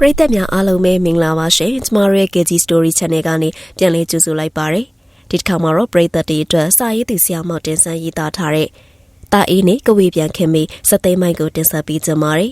ပရိသတ်များအားလုံးပဲမင်္ဂလာပါရှင်ကျမတို့ရဲ့ KG Story Channel ကနေပြန်လည်ကြိုဆိုလိုက်ပါရစေဒီတစ်ခါမှာတော့ပရိသတ်တွေအတွက်စာရေးသူဆရာမောက်တင်ဆက်ရေးသားထားတဲ့တာအေးနဲ့ကဝေပြန်ခင်မီစသိမ်းမိုက်ကိုတင်ဆက်ပေးကြပါရစေ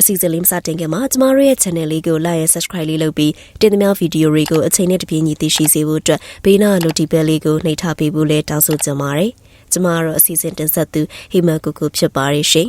အစီအစဉ်လေးမစတင်ခင်မှာကျမတို့ရဲ့ channel လေးကို like and subscribe လေးလုပ်ပြီးတင်သမျှဗီဒီယိုတွေကိုအချိန်နဲ့တပြေးညီသိရှိစေဖို့အတွက်ဘေးနား notification လေးကိုနှိပ်ထားပေးဖို့လည်းတောင်းဆိုကြပါရစေကျမတို့အစီအစဉ်တင်ဆက်သူဟိမကူကူဖြစ်ပါရရှင်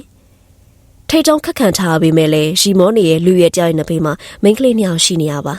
ထိတ်တုံးခက်ခံထားပေမဲ့လည်းရီမောနေရဲ့လူရဲ့ကြောက်ရဲ့နှစ်ဖေးမှာမိန်းကလေးနှစ်ယောက်ရှိနေရပါ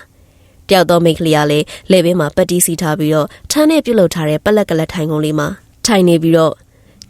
တယောက်သောမိန်းကလေးကလည်းလေဘင်းမှာပတ်တီးစီထားပြီးတော့ထန်းနဲ့ပြုတ်လုထားတဲ့ပလက်ကလက်ထိုင်ကုန်လေးမှာထိုင်နေပြီးတော့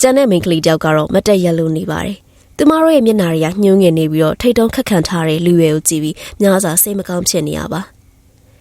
ကျန်တဲ့မိန်းကလေးတယောက်ကတော့မတက်ရက်လို့နေပါတယ်သူမတို့ရဲ့မျက်နှာတွေကညှိုးငယ်နေပြီးတော့ထိတ်တုံးခက်ခံထားတဲ့လူရွယ်ကိုကြည့်ပြီးများစွာစိတ်မကောင်းဖြစ်နေရပါ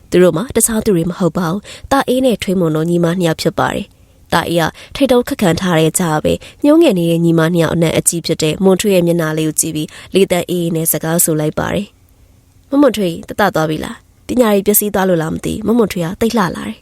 သူတို့မှတခြားသူတွေမဟုတ်ပါဘူးတာအေးနဲ့ထွေးမွန်တို့ညီမနှစ်ယောက်ဖြစ်ပါတယ် တာအေးကထိတ်တုံးခက်ခံထားတဲ့ကြားပဲညှိုးငယ်နေတဲ့ညီမနှစ်ယောက်အနက်အကြီးဖြစ်တဲ့မွန်ထွေးရဲ့မျက်နှာလေးကိုကြည့်ပြီးလေတန်အေးအေးနဲ့စကားဆိုလိုက်ပါတယ်မမွန်ထွေးတတသွားပြီလားပညာရေးပျက်စီးသွားလို့လားမသိမမွန်ထွေးကတိတ်လှလာတယ်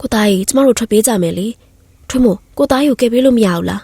ကိုသားကြီးကျမတို့ထွက်ပြေးကြမယ်လေထွေးမကိုသားကြီးကိုကယ်ပေးလို့မရဘူးလား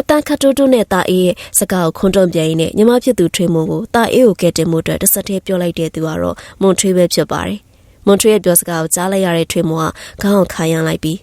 အတန်ခတ်တိုးတိုးနဲ့တာအေးရဲ့စကားကိုခွန်းတွန့်ပြန်ရင်းနဲ့ညီမဖြစ်သူထွေးမွန်ကိုတာအေးကိုကယ်တင်မှုအတွက်တစ်ဆက်တည်းပြောလိုက်တဲ့သူကတော့မွန်ထွေးပဲဖြစ်ပါတယ်မွန်ထွေးရဲ့ပြောစကားကိုကြားလိုက်ရတဲ့ထွေးမွန်ကခေါင်းကိုခါရမ်းလိုက်ပြီး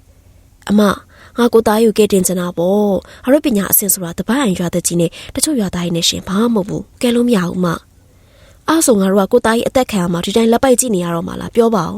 အမ ငါကိုသားယူကဲတင်ချင်တာပေါ့ငါတို့ပညာအဆင့်ဆိုတာတပတ်အရွာသက်ကြီးနဲ့တချို့ရွာသားကြီးနဲ့ရှင်ဘာမှမဟုတ်ဘူးကဲလို့မရဘူးမအားဆိုငါတို့ကကိုသားကြီးအသက်ခံရမှာဒီတိုင်းလက်ပိုက်ကြည့်နေရတော့မှလားပြောပါဦး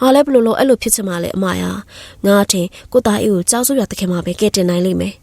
ဟာလဲဘလို့လို့အဲ့လိုဖြစ်ချင်မှလဲအမယာငါထင်ကိုသားကြီးကိုကြောက်စုရွာတခင်မှာပဲကဲတင်နိုင်လိမ့်မယ်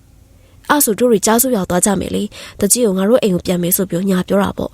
အားဆိုတို့တွေကြောက်စုရွာသွားကြမယ်လေတကြီးကိုငါတို့အိမ်ကိုပြန်မယ်ဆိုပြီးညာပြောတာပေါ့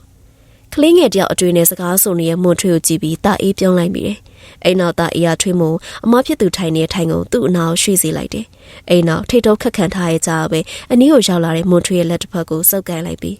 ကလေးငယ်တယောက်အတွေ့နဲ့စကားဆိုနေတဲ့မွန်ထွေကိုကြည့်ပြီးတာအေးပြောင်းလိုက်မိတယ်။အိမ်နောက်တာအေးရထွေးမအမဖြစ်သူထိုင်နေတဲ့ထိုင်ကုန်သူ့အနာကိုရွှေ့စေလိုက်တယ်။အိမ်နောက်ထိတ်တုံးခက်ခံထားရဲ့ကြားပဲအနီးကိုရောက်လာတဲ့မွန်ထွေရဲ့လက်တစ်ဖက်ကိုစုပ်ကိုင်းလိုက်ပြီး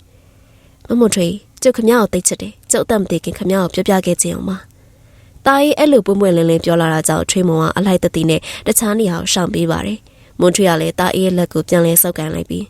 မမွန်ထွေကျုပ်ခမကိုတိတ်ချစ်တယ်။ကျုပ်အသက်မသေးခင်ခမကိုပြောပြခဲ့ခြင်းအောင်ပါ။တာအေးအဲ့လိုပွင့်ပွင့်လင်းလင်းပြောလာတာကြောင့်ထွေးမကအလိုက်တတိနဲ့တခြားနေရာကိုရှောင်ပေးပါတယ်။မွန်ထွေကလည်းတာအေးရဲ့လက်ကိုပြန်လဲစုပ်ကိုင်းလိုက်ပြီး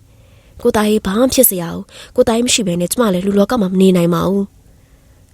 ကိုသားကြီးဘာမှဖြစ်စရာဘူးကိုသားကြီးမရှိဘဲနဲ့ကျမလည်းလူလောကမှာမနေနိုင်ပါဘူး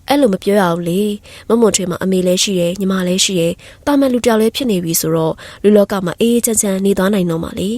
အဲ့လိုမပြောရဘူးလေမမွန်ထွေမှာအမေလည်းရှိတယ်ညီမလည်းရှိတယ်တာမန်လူတယောက်လည်းဖြစ်နေပြီဆိုတော့လူလောကမှာအေးအေးချမ်းချမ်းနေသွားနိုင်တော့မှာလေ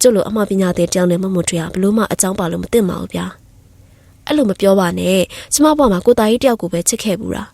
ကျုပ်လိုအမပညာတဲ့တယောက်နဲ့မမွန်ထွေကဘလို့မှအကြောင်းပါလို့မသိမှာဘူးဗျာအဲ့လိုမပြောပါနဲ့ကျမဘွားမှာကိုသားကြီးတယောက်ကိုပဲချစ်ခဲ့ဘူးလား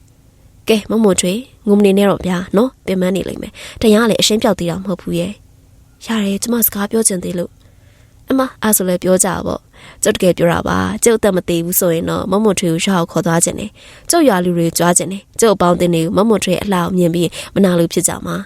ကဲမမွန်ထွေငုံနေနေတော့ဗျာနော်ပြင်ပန်းနေလိမ့်မယ်တရားလည်းအရှင်းပြောက်သေးတာမဟုတ်ဘူးရဲ့ရတယ်ကျမစကားပြောချင်သေးလို့ အမအဲ့ဆိုလည်းပြောကြပါပေါ့ကျုပ်တကယ်ပြောတာပါကျုပ်တက်မသေးဘူးဆိုရင်တော့မမွန်ထွေကိုရွာကိုခေါ်သွားခြင်းနဲ့ကျုပ်ရွာလူတွေကြွားခြင်းနဲ့ကျုပ်အပေါင်းအသင်းတွေကိုမမွန်ထွေအလှအောင်မြင်ပြီးမနာလို့ဖြစ်ကြမှာ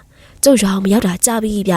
ကျုပ်ရွာကိုမရောက်တာကြာပြီဗျ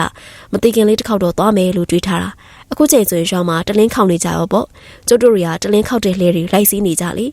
မသိခင်လေးတစ်ခေါက်တော့သွားမယ်လို့တွေးထားတာအခုချိန်ဆိုရင်ရွာမှာတလင်းခေါင်နေကြရောပေါ့ကျုပ်တို့တွေကတလင်းခေါက်တဲ့လှဲတွေလိုက်စီးနေကြလေ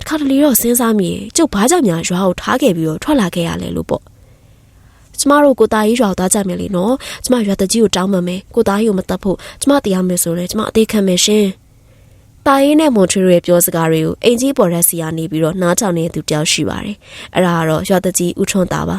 တခါတလေတော့စဉ်းစားမိကျုပ်ဘာကြောင့်များရွာကိုထားခဲ့ပြီးတော့ထွက်လာခဲ့ရလဲလို့ပေါ့ ကျမတို့ကိုသားကြီးရွာသွားကြမယ်လေနော်ကျမရွာတကြီးကိုတောင်းမှမယ်ကိုသားကြီးကိုမတတ်ဖို့ကျမတရားမယ်ဆိုလဲကျမအသေးခံမယ်ရှင်တာရေးနဲ့မွန်ထရီရဲ့ပြောစကားတွေကိုအင်ကြီးပေါ်ရက်စီကနေပြီးတော့နားထောင်နေသူတယောက်ရှိပါတယ်အဲ့ဒါကတော့ရွာတကြီးဦးထွန်းသားပါ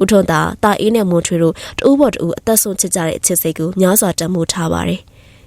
ဦးထွန်းသားတာအေးနဲ့မွန်ထရီတို့တူဘော်တူအသက်ဆုံးချစ်ကြတဲ့အချစ်စိတ်ကိုများစွာတမ်းမိုးထားပါတယ်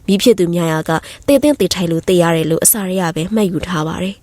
မိဖြစ်သူများရကတည်တဲ့တည်ထိုင်လို့တည်ရတယ်လို့အစာရရပဲမှတ်ယူထားပါတယ်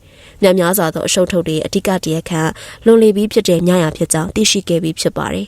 များများစွာသောအရှုံးထုတ်တွေအဓိကတရခန့်လွန်လေပြီးဖြစ်တဲ့ညရဖြစ်ကြောင်းသိရှိခဲ့ပြီးဖြစ်ပါတယ်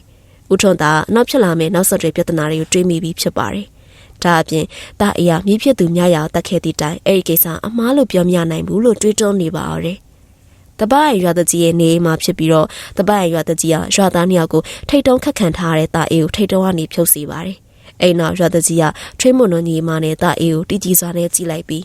ဦးထွန်းသာနောက်ဖြစ်လာမယ့်နောက်ဆက်တွဲပြဿနာတွေကိုတွေးမိပြီးဖြစ်ပါတယ်။ဒါအပြင်တာအေးရမြည်ဖြစ်သူညရာတက်ခဲ့သည့်တိုင်အဲ့ဒီကိစ္စအမားလို့ပြောမရနိုင်ဘူးလို့တွေးတောနေပါရတယ်။တပတ်ရွာတကြီးရဲ့နေအိမ်မှာဖြစ်ပြီးတော့တပတ်ရွာတကြီးကရွာသားနှစ်ယောက်ကိုထိတ်တုံးခတ်ခံထားရတဲ့တာအေးကိုထိတ်တုံးကနေဖြုတ်စီပါတယ်။အဲ့နောက်ရွာတကြီးကထွေးမွန်တို့ညီမနဲ့တာအေးကိုတီကြီးစွာနဲ့ကြည့်လိုက်ပြီး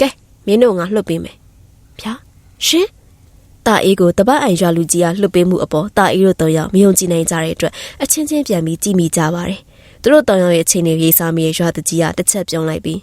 ကဲမင်းတို့ငါလှုပ်ပေးမယ်။ဖြာရှင် တာအေးကိုတပတ်အိုင်ရွာလူကြီးကလှုပ်ပေးမှုအပေါ်တာအေးတို့တော့ရောက်မယုံကြည်နိုင်ကြတဲ့အတွက်အချင်းချင်းပြန်ပြီးကြည်မိကြပါတယ်။သူတို့တောင်ရောက်ရဲ့အချိန်တွေရေးစားမိရဲ့ရွာတကြီးကတစ်ချက်ပြုံးလိုက်ပြီး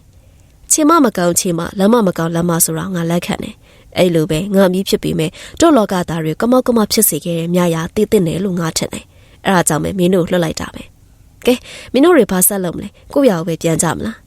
ချင်းမမကောင်းချင်းမလမ်းမမကောင်းလမ်းမဆိုတာငါလက်ခံတယ်။အဲ့လိုပဲငါမြည်ဖြစ်ပြီးမဲ့တို့လောကသားတွေကမောက်ကမဖြစ်စေခဲ့တဲ့မြရာတည်တဲ့နယ်လို့ငါထင်တယ်။အဲ့ဒါကြောင့်ပဲမင်းတို့လှုပ်လိုက်တာပဲ။ကဲမင်းတို့တွေဘာဆက်လုပ်မလဲ။ကိုယ့်ရွာကိုပဲပြန်ကြမလား။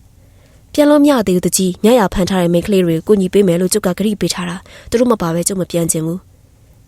ပြန်လို့မရသေးဘူးတကြီးညရဖန်ထားတဲ့မိန်းကလေးတွေကိုညီပေးမယ်လို့ကျုပ်ကဂရိပေးထားတာသူတို့မပါပဲကျုပ်မပြန်ချင်ဘူး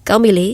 ကောင်းပြီလေ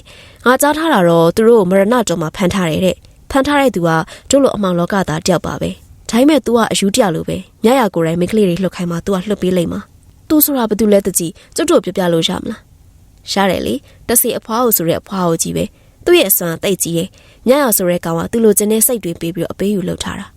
ငါကြားထားတာတော့သူတို့မရဏကြောမှာဖမ်းထားတယ်တဲ့ဖမ်းထားတဲ့သူကတို့လိုအမောင်လောကသားတယောက်ပါပဲဒါပေမဲ့ तू ကအယူတရလိုပဲညရကိုယ်တိုင်မိန်းကလေးတွေလှုပ်ခိုင်းမှ तू ကလှုပ်ပေးလိုက်မှာ तू ဆိုတာဘာတူလဲတကြီးကျွတ်တို့ပြပြလို့ရမလားရတယ်လေတစီအဖွားကိုဆိုတဲ့အဖွားကိုကြီးပဲသူ့ရဲ့အစွမ်းတိတ်ကြီးရဲ့ညရဆိုတဲ့ကောင်ကသူ့လိုချင်တဲ့စိတ်တွေပေးပြီးတော့အပေးယူလုပ်ထားတာ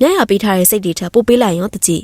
ညရပေးထားတဲ့စိတ်တွေထပ်ပို့ပေးလိုက်ရောတကြီး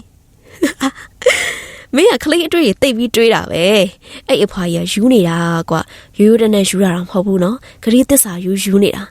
မ မင်းကကလေးအတွေ့ရတိတ်ပြီးတွေးတာပဲအဲ့အဖွာကြီးကယူနေတာကွာယူယူတဲ့နဲ့ယူတာတော့မဟုတ်ဘူးနော်ဂရီးသစ္စာယူယူနေတာ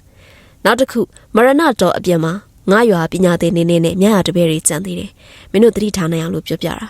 နောက်တစ်ခုမရဏတော်အပြင်မှာငါရွာပညာသင်နေနေနဲ့မြတ်ရတပည့်တွေကြံသေးတယ်မင်းတို့သတိထားနိုင်အောင်လို့ပြောပြတာ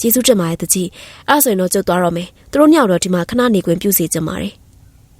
ကျေးဇူးတင်ပါတယ်တကြီးအဲ့ဆိုရင်တော့ကျုပ်သွားတော့မယ်သူတို့ညောက်တော့ဒီမှာခဏနေခွင့်ပြုစီကြပါတယ်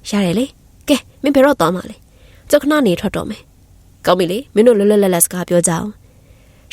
ရတယ်လေကဲမင်းဘယ်တော့သွားမှာလဲကျုပ်ခဏနေထွက်တော့မယ်ကောင်းပြီလေမင်းတို့လွတ်လွတ်လပ်လပ်စကားပြောကြအောင်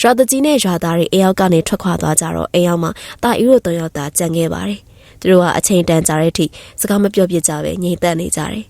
ရွာတကြီးနဲ့ရွာသားတွေအိမ်ရောက်ကနေထွက်ခွာသွားကြတော့အိမ်ရောက်မှာတာအီတို့တုံရောက်တာကြံခဲ့ပါတယ်သူတို့ကအချိန်တန်ကြာတဲ့အထိစကားမပြောပြကြပဲငြိမ်သက်နေကြတယ်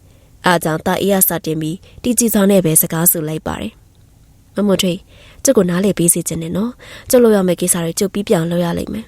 အားကြောင့်တာအီရစတင်ပြီးတီကြည်ဆောင်နဲ့ပဲစကားဆိုလိုက်ပါတယ်မမထွေးကျုပ်ကိုနားလေပေးစီခြင်းနဲ့နော်ကျုပ်လို့ရမယ့်ကိစ္စတွေကျုပ်ပြီးပြောင်းလုပ်ရလိမ့်မယ်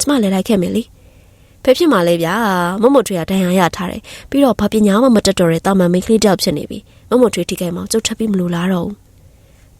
ကျမလည်းလိုက်ခဲ့မယ်လေဖက်ဖြစ်မှလဲဗျာမမထွေးကဒဏ်ရာရထားတယ်ပြီးတော့ဘာပညာမှမတက်တော့တဲ့တာမန်မိန်းကလေးတယောက်ဖြစ်နေပြီမမထွေးထိခိုက်မှကျုပ်ထပ်ပြီးမလိုလားတော့ဘူး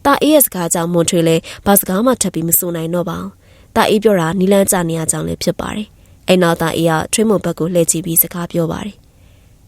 တာအေးရဲ့စကားကြောင့်မွန်ထွေလဲဘာစကားမှထပ်ပြီးမဆိုနိုင်တော့ပါဘူးတာအေးပြောတာနီလန်းကြနေရကြောင်းလည်းဖြစ်ပါတယ်အဲ့နောက်တာအေးကထွေးမွန်ဘက်ကိုလှည့်ကြည့်ပြီးစကားပြောပါတယ်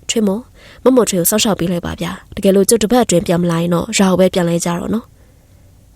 ထွေးမွန်မမထွေးကိုစောက်ရှောက်ပေးလိုက်ပါဗျာတကယ်လို့ကျုပ်တစ်ပတ်အတွင်းပြန်မလာရင်တော့ရာကိုပဲပြန်လဲကြတော့နော်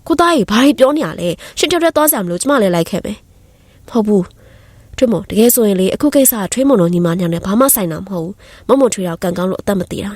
ကိုသားကြီးဘာကြီးပြောနေရလဲရှင်တယောက်တည်းသွားစရာမလိုကျမလည်းလိုက်ခဲ့မယ်မဟုတ်ဘူး ထွေးမွန်တကယ်ဆိုရင်လေအခုကိစ္စထွေးမွန်တို့ညီမညောင်နဲ့ဘာမှဆိုင်တာမဟုတ်ဘူးမမထွေးတော့ကန်ကောင်းလို့အသက်မသေးတာ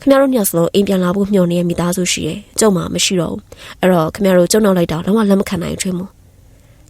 ခင်ဗျားတို့ညစလုံးအိမ်ပြန်လာဖို့မျှော်နေတဲ့မိသားစုရှိရဲ့ကျုံမှမရှိတော့ဘူးအဲ့တော့ခင်ဗျားတို့ကျုံနောက်လိုက်တော့လုံးဝလက်မခံနိုင်ထွေးမွန်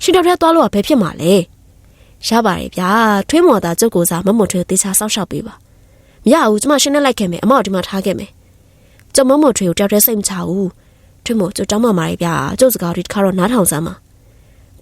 ရှင်တော်တဲ့သွားလို့ကဘယ်ဖြစ်မှာလဲရပါတယ်ဗျာထွေးမော်သားကျုပ်ကိုစားမမထွေးတေချာစောက်ရှောက်ပေးပါမရဘူးကျမရှင်းနေလိုက်ခဲ့မယ်အမောက်ဒီမှာထားခဲ့မယ်ကျုံမမထွေးကိုတယောက်တည်းစိတ်မချဘူးထွေးမော်ကျုပ်တောင်းမှမာရီဗျာကျုပ်စကားဒီတစ်ခါတော့နားထောင်စမ်းပါ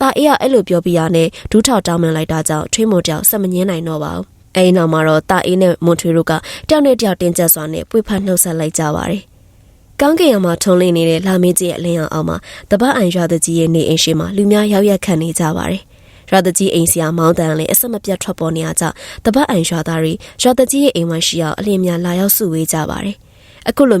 ตาအေးကအဲ့လိုပြောပြရနဲ့ဒူးထောက်တောင်းပန်လိုက်တာကြောင့်ထွေးမော်တယောက်ဆက်မငင်းနိုင်တော့ပါဘူးအဲဒီနောက်မှာတော့တာအေးနဲ့မွန်ထွေတို့ကတယောက်နဲ့တယောက်တင်းကျပ်စွာနဲ့ပွေဖတ်နှုတ်ဆက်လိုက်ကြပါတယ်။ကောင်းကင်ရမှာထုံလင်းနေတဲ့လာမင်းကြီးရဲ့အလင်းရောင်အောက်မှာတပတ်အန်ရွာတကြီးရဲ့နေအိမ်ရှိမှာလူများရောက်ရက်ခံနေကြပါတယ်။ရွာတကြီးအိမ်စီယာမောင်းတန်လည်းအဆက်မပြတ်ထွက်ပေါ်နေရကြတပတ်အန်ရွာသားတွေရွာတကြီးရဲ့အိမ်ဝိုင်းရှိအောင်အလင်းများလာရောက်စုဝေးကြပါတယ်။အခုလို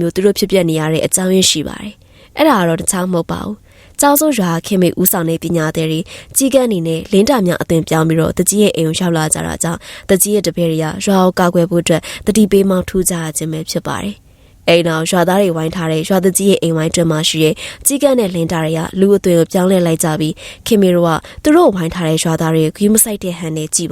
မျိုးသူတို့ဖြစ်ပျက်နေရတဲ့အကြောင်းရင်းရှိပါတယ်။အဲ့ဒါကတော့တခြားမဟုတ်ပါဘူး။ ကျောင်းစိုးရွာခင်မေဦးဆောင်တဲ့ပညာသည်တွေကြီးကန်းနေနဲ့လင်းတာများအသွင်ပြောင်းပြီးတော့တကြီးရဲ့အိမ်ကိုရောက်လာကြတာကြောင့်တကြီးရဲ့တပည့်တွေကရွာကိုကာကွယ်ဖို့အတွက်တတိပေးမောင်းထူးကြရခြင်းပဲဖြစ်ပါတယ်။အိမ်တော်ရွာသားတွေဝိုင်းထားတဲ့ရွာတကြီးရဲ့အိမ်ဝိုင်းတွင်မှရှိတဲ့ကြီးကန်းနဲ့လင်းတာတွေကလူအသွင်ကိုပြောင်းလဲလိုက်ကြပြီးခင်မေတို့ကသူတို့ဝိုင်းထားတဲ့ရွာသားတွေကိုဂီးမဆိုင်တဲ့ဟန်နဲ့ကြည်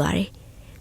ပါတယ်။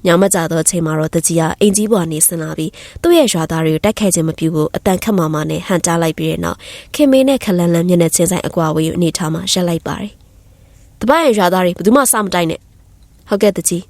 ညမကြတော့အချိန်မှာတော့တကြီးကအင်ကြီးဘွားနေဆင်းလာပြီးသူ့ရဲ့ရွာသားတွေကိုတိုက်ခိုက်ခြင်းမပြုဘူးအတန်ခတ်မာမာနဲ့ဟန်ကြားလိုက်ပြီးတဲ့နောက်ခင်မင်းနဲ့ခလန်လန်မျက်နှာချင်းဆိုင်အကွာဝေးအနေထားမှာရက်လိုက်ပါတယ်။တပတ်ရဲ့ရွာသားတွေဘယ်သူမှစမတိုက်နဲ့။ဟုတ်ကဲ့တကြီး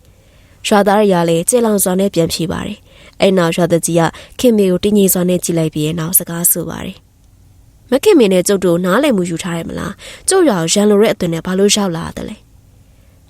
ရွာသားတွေကလည်းကျေလောင်စွာနဲ့ပြန်ဖြေပါတယ်။အဲ့နောက်ရွာတကြီးကခင်မေကိုတင်းငိစွာနဲ့ကြည့်လိုက်ပြီးတဲ့နောက်စကားဆိုပါတယ်။မခင်မေနဲ့ကျုပ်တို့နားလည်မှုယူထားရမလား။ကျုပ်ရွာကိုရန်လိုတဲ့အသွင်နဲ့ဘာလို့ရောက်လာတယ်လဲ။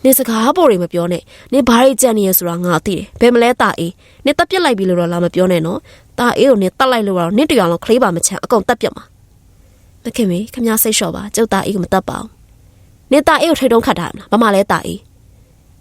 နေစကားပေါ်တွေမပြောနဲ့နေဘာတွေကြံနေရဆိုတာငါသိတယ်ဘယ်မလဲတာအေးနေတက်ပြက်လိုက်ပြီလို့တော့လာမပြောနဲ့နော်တာအေးကိုနေတက်လိုက်လို့တော့နေတရောင်လုံးခလေးပါမချမ်းအကုန်တက်ပြက်မှာမခင်မေခမစိတ်လျှော့ပါကျုပ်တာအေးကိုမတက်ပါဘူးနေတာအေးကိုထိတ်တုံးခတ်တာမမလဲတာအေး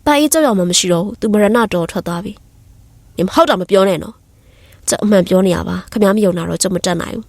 တာအေးကြောက်ရမှမရှိတော့ဘူးသူမရဏတော်ထွက်သွားပြီနေမဟုတ်တာမပြောနဲ့နော်ကျုပ်အမှန်ပြောနေရပါခမမယုံတာတော့ကျုပ်မတက်နိုင်ဘူး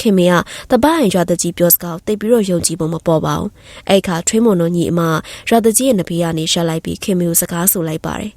ခင်မေကတပအိမ်ရွာတကြီးပြောစကားကိုတိတ်ပြီးတော့ယုံကြည်ဖို့မပေါ်ပါဘူးအဲ့ခါထွေးမွန်တို့ညီအမရွာတကြီးရဲ့နဘေးကနေရှက်လိုက်ပြီးခင်မေကိုစကားဆိုလိုက်ပါတယ်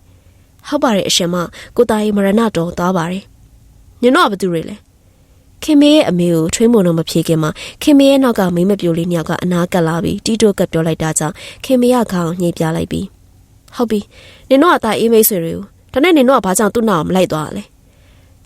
ဟုတ်ပါတယ်အရှင်မကိုတာရီမရဏတော်သွားပါတယ်ညတော့ဘသူတွေလဲခင်မေရဲ့အမေကိုထွေးမွန်တို့မဖြေခင်မှာခင်မေရဲ့နောက်ကမိမပြိုလေးညောက်ကအနာကပ်လာပြီးတီတိုကပ်ပြောလိုက်တာကြောင့်ခင်မေကခေါင်းညှိပြလိုက်ပြီးဟုတ်ပြီနင်တို့ကတာအေးမိတ်ဆွေတွေကိုဒါနဲ့နင်တို့ကဘာကြောင့်သူ့နောက်မလိုက်သွားလဲ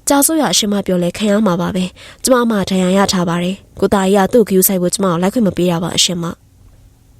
ကြာဆိုရအရှင်မပြောလဲခံရမှာပါပဲကျမမှဒဏ်ရာရထားပါတယ်ကိုတာကြီးကသူ့ကယူဆိုင်ဖို့ကျမကိုလိုက်ခွင့်မပေးရပါအရှင်မ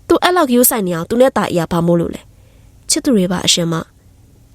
သူအဲ့လောက်ကယူဆိုင်နေအောင်သူနဲ့တာကြီးကဘာမို့လို့လဲချစ်သူတွေပါအရှင်မ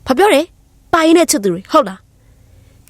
ဘာပြောတယ်တာကြီးနဲ့ချစ်သူတွေဟုတ်လား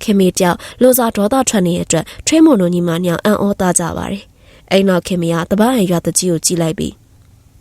ခင်မေတယောက်လိုစာဒေါသထွက်နေတဲ့အတွက်ထွေးမွန်တို့ညီမညောင်အံ့ဩသားကြပါတယ်အဲ့နောက်ခင်မေကတပန်းရွာတကြီးကိုကြည့်လိုက်ပြီး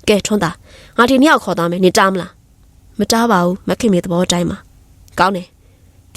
ကဲထွန်းတာငါဒီနေ့ရောက်ခေါ်သားမယ်နေတားမလားမတားပါဘူးမခင်မေသဘောတိုင်းပါကောင်းတယ်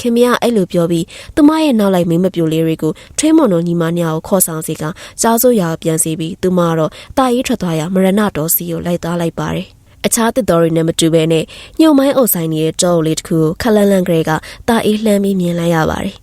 ခင်မရအဲ့လိုပြောပြီးသူမရဲ့နောက်လိုက်မင်းမပြိုလေးတွေကိုထွေးမွန်တို့ညီမညာကိုခေါ်ဆောင်စီကကြားစိုးရာပြန်စီပြီးသူမကတော့တာရေးထွက်သွားရမရဏတော်စီကိုလိုက်သားလိုက်ပါတယ်အခြားတစ်တော်တွေနဲ့မတူဘဲနဲ့ညှို့မိုင်းအုပ်ဆိုင်နေတဲ့ကြောလေးတစ်ခုကိုခလန်လန်ကလေးကတာအေးလှမ်းပြီးမြင်လိုက်ရပါတယ်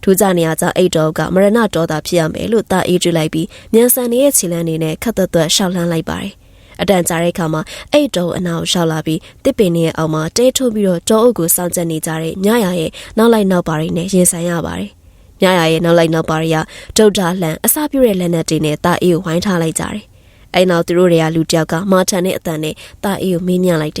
ထူးကြနေရကြအိတ်တော်ကမရဏတော်တာဖြစ်ရမယ်လို့တာအေးကြည့်လိုက်ပြီးမြန်ဆန်နေတဲ့ခြေလမ်းနေနဲ့ခတ်သက်သက်ရှောက်လှမ်းလိုက်ပါတယ် အတန်ကြာတဲ့အခါမှာအဲ့တုံအနာကိုရှောက်လာပြီးတစ်ပင်ရဲ့အောက်မှာတဲထိုးပြီးတော့တောအုပ်ကိုစောင့်ကြနေကြတဲ့မြရရဲ့နောက်လိုက်နောက်ပါရီနဲ့ရင်ဆိုင်ရပါတယ်။မြရရဲ့နောက်လိုက်နောက်ပါရီကဒုတ်တာလှန်အစာပြည့်တဲ့လက်နက်တွေနဲ့တာအေးကိုဝိုင်းထားလိုက်ကြတယ်။အဲ့နောက်သူတို့တွေကလူတယောက်ကမာထန်နဲ့အတန်နဲ့တာအေးကိုမေးမြန်းလိုက်တ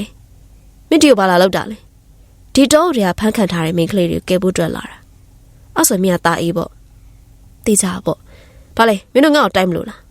ယ်။မမင်းဒီကိုဘာလာလောက်တာလဲဒီတော့တွေကဖမ်းခံထားတဲ့မိန်းကလေးတွေကိုကဲဖို့တွက်လာတာအဲ့ဆိုမင်းကตาအေးပေါ့တေးကြပေါ့ဘာလဲမင်းတို့ငါ့ကိုတိုက်မလို့လား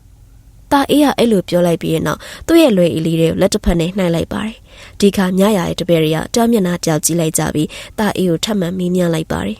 ตาအေးကအဲ့လိုပြောလိုက်ပြီးရင်တော့သူ့ရဲ့လွယ်အီလေးတွေကိုလက်တစ်ဖက်နဲ့နှိုက်လိုက်ပါတယ်ဒီခါမြရရဲ့တပည့်တွေကတားမျက်နှာကြောက်ကြည့်လိုက်ကြပြီးตาအေးကိုထပ်မံမေးမြန်းလိုက်ပါတယ်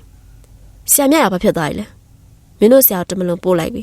ဆရာမြရဘာဖြစ်သွားလဲမင်းတို့ဆရာတမလုံးပို့လိုက်ပြီ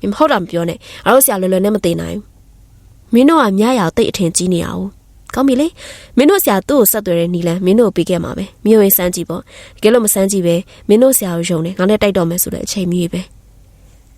မင်းမဟုတ်တာမပြောနဲ့အားတို့ဆရာလွယ်လွယ်နဲ့မသိနိုင်ဘူးမင်းတို့ကမြရတိတ်အထင်ကြီးနေအောင်ကောင်းပြီလေမင်းတို့ဆရာသူ့ကိုဆက်သွယ်တဲ့နီလန်မင်းတို့ကိုပေးခဲ့မှာပဲမြို့ရင်စမ်းကြည့်ပေါ့တကယ်လို့မစမ်းကြည့်ပဲမင်းတို့ဆရာကိုယုံနေငါနဲ့တိုက်တော့မယ်ဆိုတဲ့အချိန်မျိုးပဲ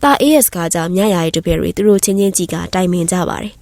ตา AS ကကြောင့်မြရရဲ့တပည့်တွေသူတို့ချင်းချင်းကြည့်ကတိုင်ပင်ကြပါတယ်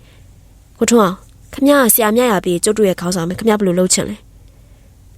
ကိုထွန်းအောင်ခမရဆရာမြရပြီးကျုပ်တို့ရဲ့ခေါင်းဆောင်မယ်ခမရဘယ်လိုလုပ်ချင်လဲ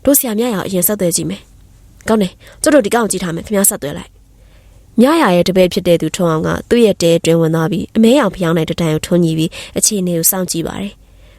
တို့ဆရာမြရအရင်ဆက်သွယ်ကြည့်မယ်ကောင်းတယ်ကျုပ်တို့ဒီကောင်ကြည့်ထားမယ်ခမရဆက်သွယ်လိုက်မြရရဲ့တပည့်ဖြစ်တဲ့သူထွန်းအောင်ကသူ့ရဲ့တဲတွင်ဝင်သွားပြီးအမဲရောင်ဖျောင်းတဲ့တတိုင်ကိုထွန်းညီပြီးအခြေအနေကိုစောင့်ကြည့်ပါတယ်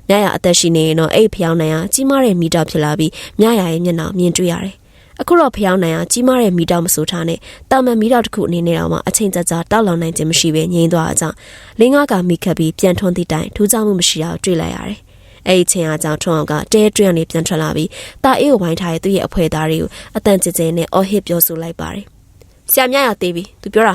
မြရအသက်ရှိနေရင်တော့အဲ့ဖျောင်းနိုင်ဟာကြီးမားတဲ့မီတာဖြစ်လာပြီးမြရရဲ့မျက်နှာမြင်တွေ့ရတယ်။ အခုတော့ဖျောင်းနိုင်ဟာကြီးမားတဲ့မီတာမဆိုထားနဲ့တာမန်မီတာတစ်ခုအနေနဲ့တော့မှအချိန်ကြာကြာတောက်လောင်နိုင်ခြင်းမရှိဘဲငြိမ်းသွားတာကြောင့်လင်းကားကမိခတ်ပြီးပြန်ထွန်းသည့်တိုင်ထူးခြားမှုမရှိတာကိုတွေ့လိုက်ရတယ်။အဲ့ဒီချိန်အကြောင်းထွန်းအောင်ကတဲတွင်းကနေပြန်ထွက်လာပြီးတာအေးကိုဝိုင်းထားတဲ့သူ့ရဲ့အဖွဲသားတွေကိုအတန်ကျကျနဲ့အော်ဟစ်ပြောဆိုလိုက်ပါတယ်။ဆရာမြရသေးပြီသူပြောတာ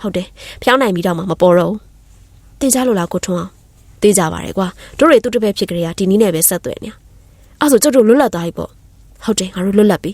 ဟုတ်တယ်ဖျောင်းနိုင်ပြီးတော့မှမပေါ်တော့ဘူး။တင်ကြလို့လားကိုထွန်းအောင်သိကြပါရဲ့ကွာတို့တွေသူ့တပည့်ဖြစ်ကြရဒီနီးနဲ့ပဲဆက်သွယ်နေအဲ့ဆိုကျုပ်တို့လွတ်လပ်သွားပြီပေါ့ဟုတ်တယ်ငါတို့လွတ်လပ်ပြီ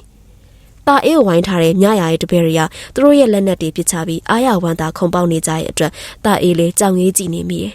တာအေးကိုဝိုင်းထားတဲ့မြရရဲ့တပည့်တွေကသူတို့ရဲ့လက်နက်တွေပစ်ချပြီးအားရဝမ်းသာခုံပေါက်နေကြရဲ့အတွက်တာအေးလေးကြောင်ငေးကြည့်နေမိရဲ့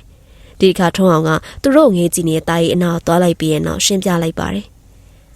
ဒီခါထုံးအောင်ကသူတို့ငေးကြည့်နေတဲ့တာအေးအနာကိုသွားလိုက်ပြီးရဲ့နောက်ရှင်းပြလိုက်ပါတယ်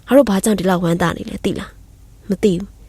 ငါတို့ဘာကြောင့်ဒီလောက်ဝမ်းသာနေလဲသိလားမသိဘူး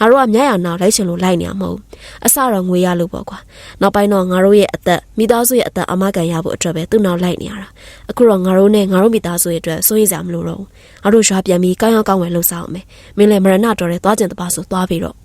ငါတို့ကမြရအောင်နောက်လိုက်ချင်လို့လိုက်နေရမဟုတ်အစတော့ငွေရလို့ပေါ့ကွာနောက်ပိုင်းတော့ငါတို့ရဲ့အသက်မိသားစုရဲ့အသက်အမကန်ရဖို့အတွက်ပဲသူ့နောက်လိုက်နေရတာအခုတော့ငါတို့နဲ့ငါတို့မိသားစုရဲ့အတွက်စိုးရိမ်စရာမလိုတော့ဘူးငါတို့ရွာပြန်ပြီးကောင်းကောင်းကောင်းဝယ်လှုပ်ဆောင်အောင်မယ်မင်းလည်းမရဏတော်တဲ့သွားကျင်တပါဆိုသွားပြီးတော့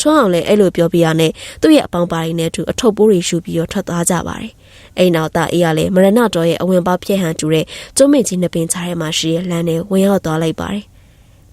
ထွန်းအောင်လည်းအဲ့လိုပြောပြရနဲ့သူ့ရဲ့အပေါင်းပါတွေနဲ့အတူအထုပ်ပိုးတွေရှူပြီးတော့ထွက်သွားကြပါတယ်အိမ်နောက်သားအေးကလည်းမရဏတော်ရဲ့အဝင်ပေါက်ပြည့်ဟန်တူတဲ့ကျုံးမင်းကြီးနှစ်ပင်ချားထဲမှာရှိတဲ့လမ်းနဲ့ဝင်ရောက်သွားလိုက်ပါတယ်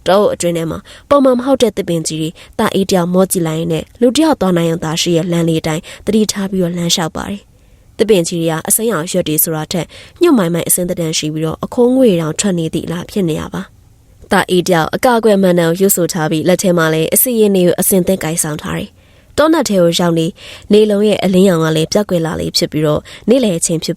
တော့အတွင်းထဲမှာပုံမှန်မဟုတ်တဲ့တစ်ပင်ကြီးတွေတာအေးတယောက်မောကြည့်လိုက်ရင်လူတယောက်သွားနိုင်အောင်သာရှိရဲ့လမ်းလေးတိုင်းတတိထားပြီးတော့လမ်းလျှောက်ပါတယ်။တစ်ပင်ကြီးတွေကအစိမ်းအောင်ရွက်တွေဆိုတာထက်ညှို့မိုင်မိုင်အစင်းတန်ရှိပြီးတော့အခိုးငွေတောင်ထွက်နေသည့်လားဖြစ်နေရပါ။တာအေးတယောက်အကာအကွယ်မှန်တယ်ကိုရွတ်ဆိုထားပြီးလက်ထဲမှာလည်းအစီရင်တွေကိုအစင်သင့်ကိုင်ဆောင်ထားတယ်။တောနတ်ထဲကိုရောက်နေနေလုံးရဲ့အလင်းရောင်ကလည်းပြောက်ကွယ်လာလေးဖြစ်ပြီးတော့နေ့လယ်ချင်းဖြစ်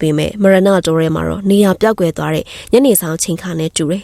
ပြီးမဲ့မရဏတိုရဲမှာတော့နေရာပြောက်ကွယ်သွားတဲ့ညနေဆောင်ချိန်ခါနဲ့တူတယ်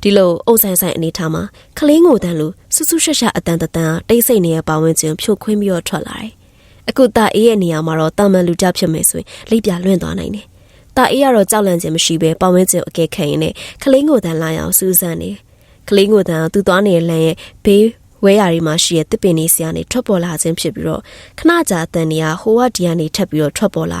ဒီလိုအုံဆိုင်ဆိုင်အနေထားမှာကလေးငိုတန်းလိုဆူဆူရှက်ရှက်အတန်တန်တိတ်ဆိတ်နေတဲ့ပါဝင်ခြင်းဖြိုခွင်းပြီးတော့ထွက်လာတယ်။အခုတာအေးရဲ့နေရာမှာတော့တာမန်လူကြဖြစ်မယ်ဆိုရင်လိပ်ပြလွင့်သွားနိုင်တယ်။တာအေးကတော့ကြောက်လန့်ခြင်းမရှိဘဲပါဝင်ခြင်းအကဲခံရင်လည်းကလေးငိုတန်းလာအောင်စူးစမ်းနေ။ကလေးငိုတန်းကသူ့သွားနေတဲ့လမ်းရဲ့ဘေးဝဲယာရီမှာရှိတဲ့တစ်ပင်လေးစီကနေထွက်ပေါ်လာခြင်းဖြစ်ပြီးတော့ခဏကြာအတန်နေရဟိုဝဒီကနေထပ်ပြီးတော့ထွက်ပေါ်လာ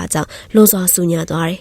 ကြောင်းလွန်စွာဆူညံသွားတယ်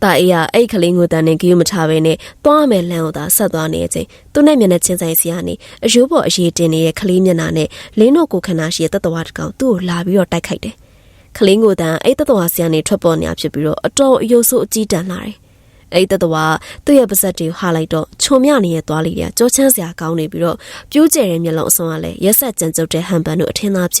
တာအေးကအဲ့ခလေးငိုတန်နဲ့ဂီယူမချဘဲနဲ့သွားမယ်လမ်းကိုသာဆက်သွားနေတဲ့အချိန်သူနဲ့မျက်နှာချင်းဆိုင်စီကနေအယိုးပေါ်အရေးတင်နေတဲ့ခလေးမျက်နှာနဲ့လင်းတို့ကိုခန္ဓာရှိတဲ့တတဝါတစ်ကောင်သူ့ကိုလာပြီးတော့တိုက်ခိုက်တယ်။ခလေးငိုတန်အဲ့တတဝါစီကနေထွက်ပေါ်နေတာဖြစ်ပြီးတော့အတော်အယိုးဆိုးအကြီးတန်းလာတယ်။အဲ့တတဝါသူ့ရဲ့ပါဇက်တွေကိုဟာလိုက်တော့ခြုံမြနေတဲ့သွားလေးတွေကကြောချမ်းစရာကောင်းနေပြီးတော့ပြိုးကျဲတဲ့မျက်လုံးအစွန်ကလည်းရက်ဆက်ကြမ်းကြုတ်တဲ့ဟန်ပန်တို့အထင်သားဖြ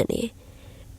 စ်နေတယ်။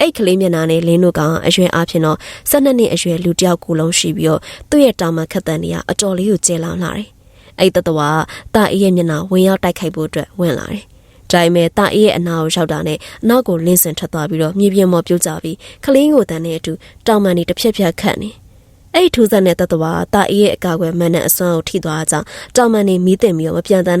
အဲ့ကလေးမျက်နှာနဲ့လင်းတို့ကအရွယ်အားဖြင့်တော့၁၂နှစ်အရွယ်လူတစ်ယောက်ကိုလုံးရှိပြီးတော့သူ့ရဲ့တာမန်ခက်တန်တွေကအတော်လေးကိုကျဲလောင်လာတယ်။အဲ့တတဝါတာအေးရဲ့မျက်နှာဝင်ရောက်တိုက်ခိုက်ဖို့အတွက်ဝင်လာတယ်။ဒါပေမဲ့တာအေးရဲ့အနာကိုရောက်တာနဲ့အနောက်ကိုလင်းစင်ထွက်သွားပြီးတော့မြေပြင်ပေါ်ပြုတ်ကြပြီးကလေးကိုတန်းနဲ့အတူတောင်ပန်တွေတစ်ဖြက်ဖြက်ခတ်နေ။အဲ့ထူးဆန်းတဲ့တတဝါတာအေးရဲ့အကာအကွယ်မန်နဲ့အစွမ်းကိုထိသွားကြောင်းတောင်ပန်တွေမီးတင်ပြီးတော့မပြန်တန်း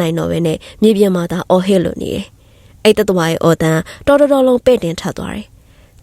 နိုင်တော့ဘဲနဲ့မြေပြင်မှာသာအော်ဟစ်လို့နေတယ်။အဲ့တတဝါရဲ့အော်တန်တော်တော်လုံးပဲ့တင်ထပ်သွားတယ်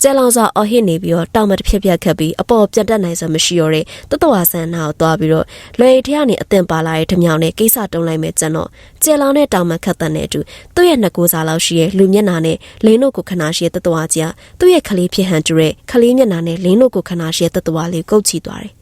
ကျဲလောင်စွာအော်ဟစ်နေပြီးတော့တောင်မတစ်ဖြက်ဖြက်ခတ်ပြီးအပေါ်ပြတ်တက်နိုင်စမရှိတော့တဲ့တတဝါဆန်နာကိုသွားပြီးတော့လွယ်ထရကနေအသင်ပါလာတဲ့ထမြောင်နဲ့ကိစ္စတုံးလိုက်မဲ့ကျန်တော့ကျဲလောင်တဲ့တောင်မခတ်တဲ့နဲ့အတူသူ့ရဲ့နှစ်ကိုးစားလောက်ရှိရဲ့လူမျက်နှာနဲ့လင်းတို့ကိုခဏရှိရဲ့တတဝါကြီးကသူ့ရဲ့ခလေးဖြစ်ဟန်တူတဲ့ခလေးမျက်နှာနဲ့လင်းတို့ကိုခဏရှိရဲ့တတဝါလေးကုတ်ချီသွားတယ်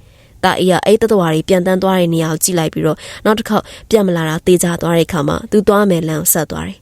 တာအေးကအဲ့တတဝါတွေပြန်တန်းသွားတဲ့နေရာကိုကြည့်လိုက်ပြီးတော့နောက်တစ်ခေါက်ပြန်မလာတာတေးကြသွားတဲ့အခါမှာသူသွားမယ်လမ်းဆက်သွားတယ်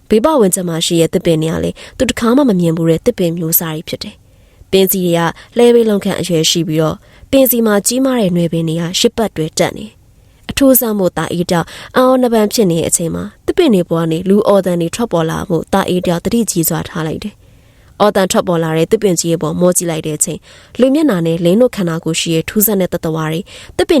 ဘေးပဝင်းကျမှာရှိရဲ့တစ်ပင်တွေကလေသူတခါမှမမြင်ဘူးတဲ့တစ်ပင်မျိုးစားကြီးဖြစ်တယ်။ပင်စီတွေကလှဲပေးလုံးခန့်အရွယ်ရှိပြီးတော့ပင်စီမှာကြီးမားတဲ့နှွေပင်တွေကရှစ်ပတ်တွေတက်နေ။အထူးဆန်းမှုတာအေးတောင်အော်နပန်ဖြစ်နေတဲ့အချိန်မှာတစ်ပင်တွေပေါ်ကနေလူအော်တန်တွေထွက်ပေါ်လာမှုတာအေးတောင်တတိကြီးစွာထားလိုက်တယ်။အော်တန်ထွက်ပေါ်လာတဲ့တစ်ပင်ကြီးရဲ့ပေါ်မောကြည့်လိုက်တဲ့အချိန်လူမျက်နှာနဲ့လင်းတို့ခန္ဓာကိုယ်ရှိရဲ့ထူးဆန်းတဲ့တတဝါတွေတစ်ပင်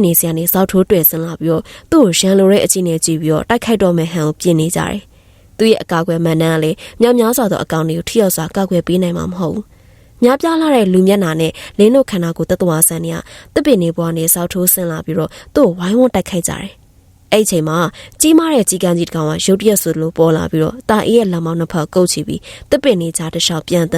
နေစရာနေဇောက်ထိုးတွေ့ဆင်းလာပြီးတော့သူ့ကိုရန်လိုတဲ့အချင်းနဲ့ကြည့်ပြီးတော့တိုက်ခိုက်တော့မယ်ဟန်ကိုပြင်နေကြတယ်။ သူ့ရဲ့အကာအကွယ်မှန်တမ်းကလည်းမြောင်များစွာသောအကောင်တွေကိုထိရောက်စွာကာကွယ်ပေးနိုင်မှာမဟုတ်ဘူး။များပြားလာတဲ့လူမျက်နှာနဲ့လင်းတို့ခန္ဓာကိုယ်တတဝါဆန်တွေကတစ်ပင်နေပေါ်ကနေဇောက်ထိုးဆင်းလာပြီးတော့သူ့ကိုဝိုင်းဝန်းတိုက်ခိုက်ကြတယ်။အဲ့ဒီချိန်မှာကြီးမားတဲ့ကြီးကန်းကြီးတစ်ကောင်ကရုတ်တရက်ဆိုလိုပေါ်လာပြီးတော့တာအေးရဲ့လက်မောင်းနှစ်ဖက်ကုတ်ချပြီးတစ်ပင်နေကြတစ်လျှောက်ပြန်တ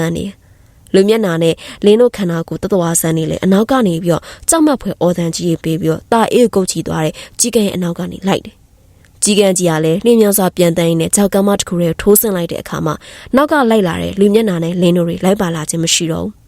န်းနေတယ်လူမျက်နှာနဲ့လင်းတို့ခန္ဓာကိုတတဝါဆန်းနေလေအနောက်ကနေပြီးတော့ကြောက်မက်ဖွယ်အော်တန်ကြီးပေးပြီးတော့တာအေးကုတ်ချီသွားတဲ့ကြီးကဲရဲ့အနောက်ကနေလိုက်တယ် ကြီးကန်းကြီးကလည်းနှင်းမြောင်စွာပြန်တန်းရင်းနဲ့ကြောက်ကမ်းမတစ်ခုရဲ့ထိုးဆင်းလိုက်တဲ့အခါမှာနောက်ကလိုက်လာတဲ့လူမျက်နှာနဲ့လင်းတို့တွေလိုက်ပါလာခြင်းမရှိတော့ဘူး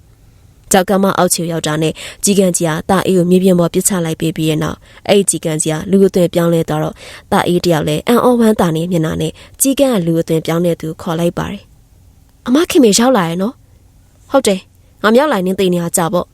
ကြောက်ကမ်းမအောက်ချီရောက်တာနဲ့ကြီးကန်းကြီးကတာအေးကိုမြေပြင်ပေါ်ပစ်ချလိုက်ပြီးပြီးရဲ့နောက်အဲ့ဒီကြီးကန်းကြီးကလူအသွင်ပြောင်းလဲသွားတော့တာအေးတယောက်လည်းအန်အော်ဝမ်းတာနေမျက်နှာနဲ့ကြီးကန်းကလူအသွင်ပြောင်းတဲ့သူခေါ်လိုက်ပါတယ်အမခင်မေရောက်လာရဲ့နော်ဟုတ်တယ်ငါမြောက်လိုက်နင်းသိနေရကြပေါ့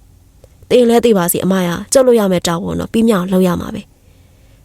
သိလဲသိပါစီအမရကြုတ်လို့ရမယ်တာဝန်တော့ပြီးမြောက်လောက်ရမှာပဲ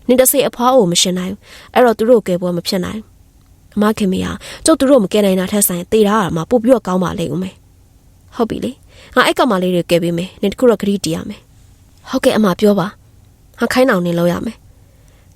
နင်တစိအဖွားကိုမရှင်နိုင်ဘူးအဲ့တော့သူတို့ကဲပွဲမဖြစ်နိုင်အမခင်မေကကျုပ်သူတို့မကဲနိုင်တာထက်ဆိုင်တေတာမှာပို့ပြီးတော့ကောင်းပါလိမ့်ဦးမယ်ဟုတ်ပြီလေငါအဲ့ကောင်မလေးတွေကဲပေးမယ်နင်တခုတော့ဂရီတီးရမယ်ဟုတ်ကဲ့အမပြောပါငါခိုင်းအောင်နေလောက်ရမယ်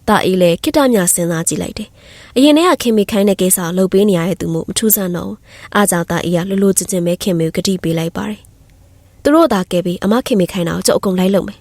တာအေးလေခိတ္တမြစဉ်းစားကြည့်လိုက်တယ်။အရင်တည်းကခင်မီခိုင်းတဲ့ကိစ္စကိုလုပ်ပေးနေရတဲ့သူမို့မထူးဆန်းတော့ဘူး။အားကြောင့်တာအေးကလှလိုချင်ချင်ပဲခင်မီကိုဂတိပေးလိုက်ပါတယ်။သူတို့သာကဲပြီးအမခင်မီခိုင်းတာကိုကျုပ်အကုန်လိုက်လုပ်မယ်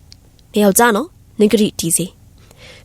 ။နေယောက်ကြနော်။နင်ဂတိတီးစီ။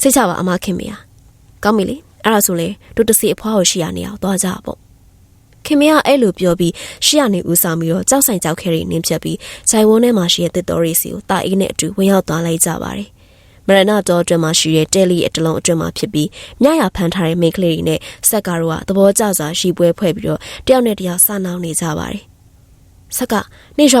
စိတ်ချပါအမခင်မီဟာ။ကောင်းပြီလေ။အဲ့ဒါဆိုလေတို့တစီအဖွားကိုရှိရနေအောင်သွားကြပေါ့။ခင်မကအဲ့လိုပြောပြီးရှေ့ကနေဦးဆောင်ပြီးတော့ကြောက်ဆိုင်ကြောက်ခဲတွေနင်းဖြတ်ပြီးဂျိုင်ဝန်းထဲမှာရှိတဲ့တစ်တော်ရီစီကိုတာအေးနဲ့အတူဝင်ရောက်သွားလိုက်ကြပါတယ်။မရဏတော်အတွင်းမှာရှိတဲ့တဲလီအတလုံးအတွင်းမှာဖြစ်ပြီးမြရဖန်ထားတဲ့မိန်းကလေးတွေနဲ့ဆက်ကားတို့ကသဘောကျစွာရှိပွဲဖွဲ့ပြီးတော့တယောက်နဲ့တယောက်စနှောင်းနေကြပါတယ်။ဆက်ကနေရွာ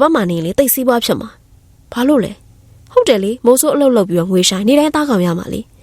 ဘက်မှာနေလေတိတ်စီးပွားဖြစ်မှာ။ဘာလို့လဲ။ဟုတ်တယ်လေမိုးစိုးအလုပ်လုပ်ပြီးတော့ငွေဆိုင်နေတိုင်းသားကောင်ရမှာလေ။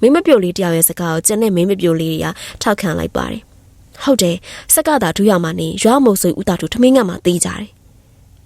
မင်းမပြိုလေးတယောက်ရဲ့စကားကိုကျန်တဲ့မင်းမပြိုလေးတွေကထောက်ခံလိုက်ပါတယ်။ဟုတ်တယ်စက်ကသာဒူးရမှာနေရွာမိုးစိုးဦးတာတို့ထမင်းငတ်မှာတေးကြတယ်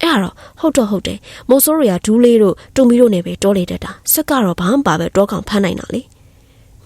အဲ့ဒါတော့ဟုတ်တော့ဟုတ်တယ်မိုးစိုးရီကဒူးလေးတို့တူမီတို့နဲ့ပဲတောလေတတ်တာစက်ကတော့ဘာမှပါပဲတောကောင်ဖမ်းနိုင်တာလေ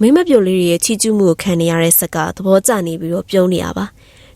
မင်းမပြိုလေးရဲ့ချီကျူးမှုကိုခံနေရတဲ့စက်ကသဘောကျနေပြီးတော့ပြုံးနေရပါ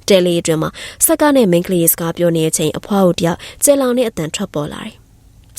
တဲလေးအတွင်းမှာစက်ကနဲ့မင်းကလေးစကားပြောနေတဲ့အချိန်အဖွားတို့တယောက်ကျဲလောင်နဲ့အတန်ထွက်ပေါ်လာတယ်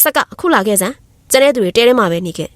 စက်ကအခုလာခဲ့စမ်းကျန်တဲ့သူတွေတဲထဲမှာပဲနေခဲ့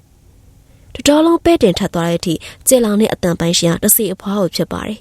တတော်လုံးပဲတင်ထပ်သွားတဲ့အထိကျဲလောင်နဲ့အတန်ပိုင်းရှင်ကတစီအဖွားကိုဖြစ်ပါတယ်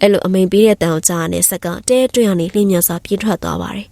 အဲ့လိုအမိန်ပေးတဲ့တန်ကိုကြားရတဲ့ဆက်ကတဲတွင်းကနေလှင်းမြန်စွာပြေးထွက်သွားပါတယ်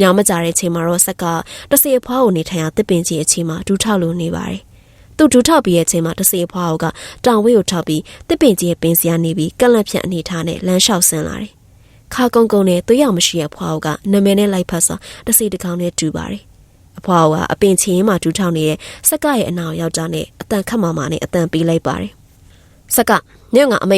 ညောင်မကြတဲ့အချိန်မှာတော့ဆက်ကတစီအဖွားကိုနေထိုင်ရတစ်ပင်ကြီးအချိန်မှာဒူးထောက်လို့နေပါတယ်။သူဒူးထောက်ပြီးတဲ့အချိန်မှာတစီအဖွားကတောင်ဝေးကိုထောက်ပြီးတစ်ပင်ကြီးရဲ့ပင်စရာနေပြီးကန့်လန့်ဖြန့်အနေထားနဲ့လမ်းလျှောက်ဆင်းလာတယ်။ခါကုန်းကုန်းနဲ့သွေးရောက်မရှိတဲ့ဖွားကနာမည်နဲ့လိုက်ဖတ်စွာတစီတကောင်နဲ့တူပါတယ်။ အဖွားကအပင်ချင်းမှဒူးထောက်နေတဲ့ဆက်ကရဲ့အနာကိုယောက်ျားနဲ့အတန်ခတ်မှမှနဲ့အတန်ပေးလိုက်ပါတယ်။ဆက်ကညငါအမိ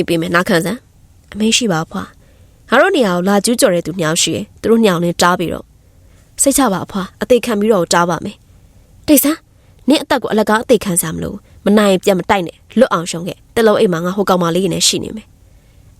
တ်ပေးမယ်နားခံစမ်းအမိတ်ရှိပါဖွာငါတို့နေရာကိုလာကျူးကြော်တဲ့သူညောင်ရှိတယ်သူတို့ညောင်နဲ့တားပြီးတော့စိတ်ချပါအဖွာအသေးခံပြီးတော့တားပါမယ်တိတ်ဆန်းနင့်အသက်ကိုအလကားအသေးခံစားမလို့မနိုင်ပြတ်မတိုက်နဲ့လွတ်အောင်ရှုံးခဲ့တလုံးအိမ်မှာငါဟိုကောင်မလေးနဲ့ရှိနေမယ်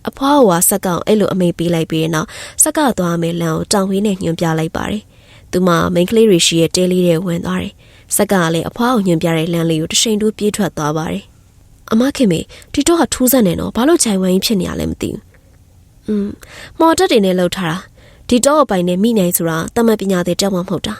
အဖွားကစက်ကောင်အဲ့လိုအမိပေးလိုက်ပြီးတော့စက်ကသွားမယ်လမ်းကိုတောင်ဝေးနဲ့ညွှန်ပြလိုက်ပါတယ် သူမမိန်းကလေးတွေရှိရဲ့တဲလေးတွေဝင်သွားတယ်စက်ကလည်းအဖွားကိုညွှန်ပြတဲ့လမ်းလေးကိုတရှိန်တူးပြေးထွက်သွားပါတယ်အမခင်မေဒီတော့ဟာထူးဆန်းနေတော့ဘာလို့ခြိုင်ဝမ်းကြီးဖြစ်နေရလဲမသိဘူးอืมမော်တက်တွေနဲ့လှုပ်ထားတာဒီတော့အပိုင်နဲ့မိနိုင်ဆိုတာတမန်ပညာသေးတောက်မှမဟုတ်တာ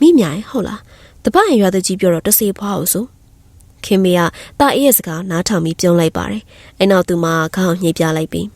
မိမြိုင်ဟုတ်လားတပန့်ရွာသူကြီးပြောတော့တစေဖွားအောင်ဆိုခင်မေကတာအေးရဲ့စကားနားထောင်ပြီးပြုံးလိုက်ပါတယ်အဲ့နောက်သူမခေါင်းညှိပြလိုက်ပြီး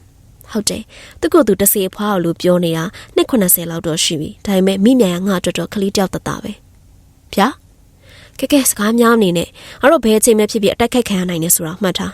ဟုတ်တယ်သူကသူတစေဖွားအောင်လို့ပြောနေတာနှစ်80လောက်တော့ရှိပြီဒါပေမဲ့မိမြိုင်ကငါတော်တော်ကလေးတယောက်တသားပဲဗျာကဲကဲစကားများနေနဲ့အဲ့တော့ဘယ်အချိန်မှဖြစ်ဖြစ်အတက်ခိုက်ခံရနိုင်နေဆိုတာမှတ်ထား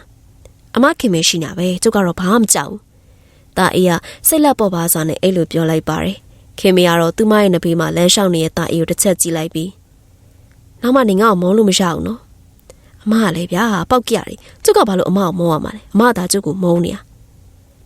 အမခင်မရှိနာပဲကျုပ်ကတော့ဘာမှမကြောက်ဘူးတာအေးကစိတ်လက်ပေါ်ပါစွာနဲ့အဲ့လိုပြောလိုက်ပါတယ်ခင်မရတော့သူမရဲ့နဘေးမှာလမ်းလျှောက်နေတဲ့တာအေးကိုတစ်ချက်ကြည့်လိုက်ပြီးနောက်မှနေငါ့ကိုမုန်းလို့မရအောင်နော်အမကလည်းဗျာပောက်ကြရတယ်ကျုပ်ကဘာလို့အမကိုမုန်းရမှာလဲအမကသာကျုပ်ကိုမုန်းနေရ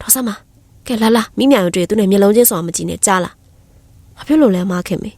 တော်စမ်းမကဲလာလာမိမြောင်တွေ့သူနဲ့မျက်လုံးချင်းဆောင်မကြည့်နဲ့ကြားလားဘာဖြစ်လို့လဲအမခင်မေ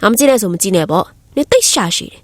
ငါမကြည့်နဲ့ဆိုမကြည့်နဲ့ပေါ့နေတိတ်ရှာရှိတယ်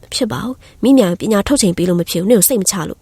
မဖြစ်ပါဘူးမိမြောင်ပညာထုတ်ချိန်ပေးလို့မဖြစ်ဘူးနေကိုစိတ်မချလို့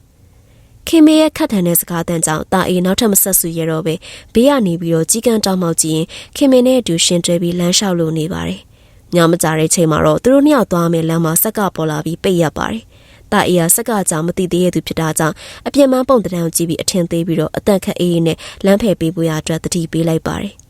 ခင်မေရဲ့ခတ်ထန်တဲ့စကားတန်ကြောင့်တာအေနောက်ထပ်မဆက်ဆူရတော့ပဲဘေးကနေပြီးတော့ကြီးကန်းတောင်းမောက်ကြည့်ရင်ခင်မေနဲ့အတူရှင်တွဲပြီးလမ်းလျှောက်လို့နေပါတယ်။ညမကြတဲ့ချိန်မှာတော့သူတို့နှစ်ယောက်သွားမယ်လမ်းမှာဆက်ကပေါ်လာပြီးပိတ်ရပါတယ်။ တာအေကဆက်ကကြောင်မသိသေးတဲ့သူဖြစ်တာကြောင့်အပြင်းမပုံတံတန်းကိုကြည့်ပြီးအထင်သေးပြီးတော့အတန်ခတ်အေးအေးနဲ့လမ်းဖယ်ပေးဖို့ရအတွက်တတိပေးလိုက်ပါတယ်။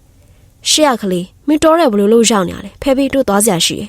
ရှေ့ရကလေးမင်းတော်တယ်ဘလို့လို့ရောက်နေရလဲဖဲဖေးတို့သွားစရာရှိတယ်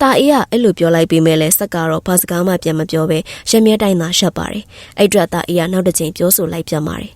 တာအေးကအဲ့လိုပြောလိုက်ပြီးမဲ့လဲဆက်ကတော့ဘာစကားမှပြန်မပြောပဲရမျက်တိုင်းသာရှက်ပါတယ်အဲ့အတွက်တာအေးကနောက်တစ်ချိန်ပြောဆိုလိုက်ပြန်ပါတယ်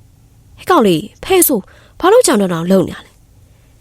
ဟဲ့ကောင်လေးဖဲဆိုဘာလို့ကြောင်တောင်လုံနေရလဲ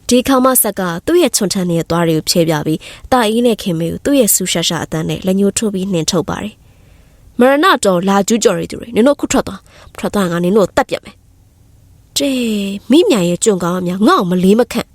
ဒီခေါမဆက်ကသူ့ရဲ့ချွန်ထန်နေတဲ့သွားတွေကိုဖြဲပြပြီးတာအေးနဲ့ခင်မေကိုသူ့ရဲ့ဆူရှာရှာအတန်းနဲ့လက်ညှိုးထိုးပြီးနှင်ထုတ်ပါတယ် မရဏတော်လာကျူးကြော်ရီသူတွေနင်တို့ခုထွက်သွားထွက်သွားငါနင်တို့တတ်ပြတ်မယ်တဲမိမြိုင်ရဲ့ကြုံကောင်းအများငါ့ကိုမလေးမခန့်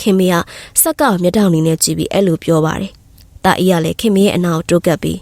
ခင်မေကစက်ကမျက်တောင်နေနဲ့ကြည့်ပြီးအဲ့လိုပြောပါတယ်။တာအီးကလည်းခင်မေရဲ့အနာကိုတိုးကပ်ပြီး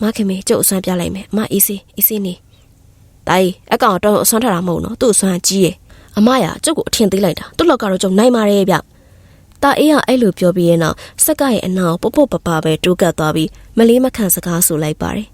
မခင်မေကျုပ်အစွမ်းပြလိုက်မယ်။အမအေးစေးအေးစေးနေ။တာအီးအကောင်တော့အစွမ်းထတာမဟုတ်နော်။သူ့အစွမ်းကြီးရဲ့။အမရကျုပ်ကိုအထင်သေးလိုက်တာ။သူ့လောက်ကတော့ကျုပ်နိုင်ပါတယ်ဗျ။တာအေးကအဲ့လိုပြောပြီးရင်တော့စက်ကရဲ့အနာကိုပုတ်ပုတ်ပပပဲတိုးကပ်သွားပြီးမလေးမခံစကားဆိုလိုက်ပါတယ်။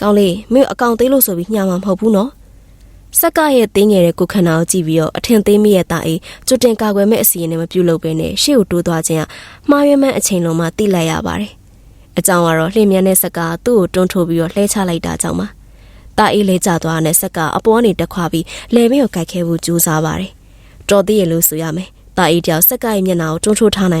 ကောင်းလေးမင်းအကောင်သေးလို့ဆိုပြီးညှာမှာမဟုတ်ဘူးနော်။စက်ကရဲ့တင်းငယ်တဲ့ကိုခန္ဓာကိုကြည့်ပြီးတော့အထင်သေးမိရဲ့တာအေးကျွတ်တင်ကာကွယ်မဲ့အစီအရင်နဲ့မပြုတ်လို့ပဲနဲ့ရှေ့ကိုတိုးသွားခြင်းကမှားယွင်းမှန်းအချိန်လုံးမှတိလိုက်ရပါတယ်။အကြောင်းကတော့လှည့်မြန်းတဲ့ဆက်ကသူ့ကိုတွန်းထိုးပြီးတော့လှဲချလိုက်တာကြောင့်ပါ။တာအေးလဲကျသွားတဲ့ဆက်ကအပေါ်ကနေတက်ခွာပြီးလဲမင်းကိုကြိုက်ခဲဖို့ကြိုးစားပါတယ်။တော်သေးရလို့ဆိုရမယ်။တာအေးတယောက်ဆက်ကရဲ့မျက်နှာကိုတွန်းထိုးထားနို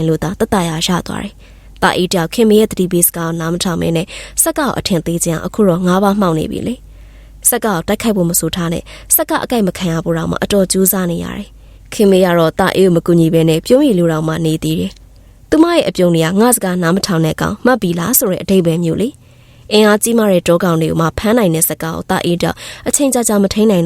င်လို့သာတတရရသွားတယ်။ တာအေးတယောက်ခင်မရဲ့တတိဘေးစကောနားမထောင်မင်းနဲ့ဆက်ကကိုအထင်သေးခြင်းအခုတော့ငါးပါးမှောက်နေပြီလေ။ဆက်ကတိုက်ခိုက်ဖို့မဆိုထားနဲ့ဆက်ကအကြိုက်မခံရဖို့တော့မှအတော်ကြိုးစားနေရတယ်။ခင်မေကတော့တာအေးကိုမကူညီဘဲနဲ့ပြုံးရည်လိုတော့မှနေသေးတယ်။သူမရဲ့အပြုံးတွေကငါစကားနားမထောင်တဲ့ကောင်မှတ်ပြီလားဆိုတဲ့အတိတ်ပဲမျိုးလေ။အင်အားကြီးမားတဲ့တောကောင်တွေကိုမှဖမ်းနိုင်တဲ့စကားကိုတာအေးတော့အချိန်ကြာကြာမထိန်နိုင်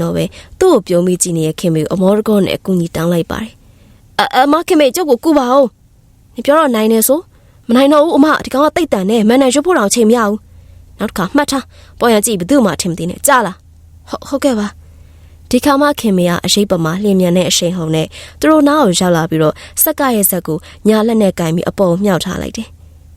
တော့ပဲသူ့ကိုပြုံးပြီးကြည့်နေတဲ့ခင်မေကိုအမောတကောနဲ့အကူညီတောင်းလိုက်ပါတယ်။အအမခင်မေကျုပ်ကိုကူပါဦး။你ပြောတော့နိုင်နေဆို မနိုင်တော့ဘူးအမဒီကောင်ကတိတ်တန်နဲ့မန်နိုင်ရွတ်ဖို့တော့ချိန်မရဘူး။နောက်တစ်ခါမှတ်ထားပေါ်ရကြည့်ဘသူ့မှထင်မသိနဲ့ကြားလားဟုတ်ဟုတ်ကဲ့ပါဒီခါမှခင်မေကအရှိတ်ပမာလျင်မြန်တဲ့အရှိန်ဟုန်နဲ့သူတို့နားကိုရောက်လာပြီးတော့စက်ကရဲ့ဇက်ကိုညာလက်နဲ့ကင်ပြီးအပေါ်မြှောက်ထားလိုက်တယ်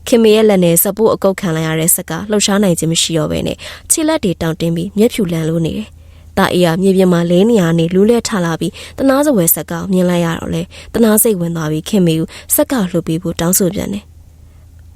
ခင်မေရဲ့လက်နဲ့စပိုးအကုတ်ခံလိုက်ရတဲ့ဆက်ကလှုပ်ရှားနိုင်ခြင်းမရှိတော့ဘဲနဲ့ခြေလက်တွေတောင့်တင်းပြီးမျက်ဖြူလန်းလို့နေတယ်။တာအေးကမြေပြင်မှာလဲနေရနေလူးလဲထလာပြီးတနာစဝဲဆက်ကမြင်လိုက်ရတော့လေတနာစိတ်ဝင်သွားပြီးခင်မေကိုဆက်ကလှုပ်ပြီးဖို့တောင်းဆိုပြန်တယ်။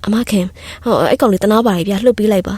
အမခင်ဟောအဲ့ကောင်လေးတနာပါလေဗျာလှုပ်ပြီးလိုက်ပါ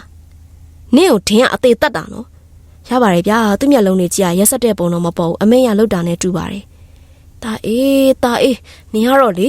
နင့်ကိုဒင်းကအသေးတက်တာနော်ရပါတယ်ဗျာသူ့မျက်လုံးတွေကြည့်ရရက်ဆက်တဲ့ပုံတော့မပေါ်ဘူးအမေရလောက်တာနဲ့တူပါတယ်တာအေးတာအေးနင်ကတော့လေ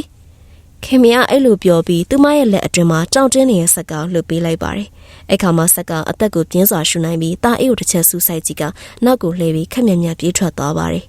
ခင်မရအဲ့လိုပြောပြီးသူမရဲ့လက်အတွင်းမှာကြောင်တင်းနေတဲ့စက်ကောင်လှုပ်ပေးလိုက်ပါတယ်အဲ့ခါမှာစက်ကောင်အသက်ကိုပြင်းစွာရှူနိုင်ပြီးတာအေးကိုတစ်ချက်ဆူဆိုင်ကြည့်ကနောက်ကိုလှည့်ပြီးခက်မြက်မြက်ပြေးထွက်သွားပါတယ်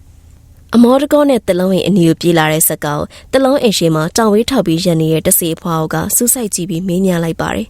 အမောတကောနဲ့တလုံးအိမ်အနီကိုပြေးလာတဲ့စက်ကောင်တလုံးအိမ်ရှိမှာတောင်ဝေးထောက်ပြီးရနေတဲ့တစီအဖွားကစူးစိုက်ကြည့်ပြီးမေးမြန်းလိုက်ပါတယ်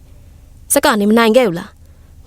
စက်ကနေမနိုင်ခဲ့ဘူးလား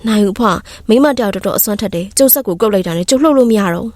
နိုင်ဦးဖွာမိမတယောက်တော်တော်အစွမ်းထက်တယ်ကျုပ်ဆက်ကိုကုတ်လိုက်တာနဲ့ကျုပ်လှုပ်လို့မရတော့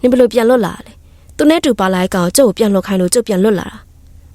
နင်ဘလို့ပြန်လွတ်လာလဲသူနဲ့တူပါလိုက်ကောင်ကျုပ်ကိုပြန်လွတ်ခိုင်းလို့ကျုပ်ပြန်လွတ်လာတာ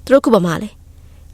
သူတို့ခုပါမလဲ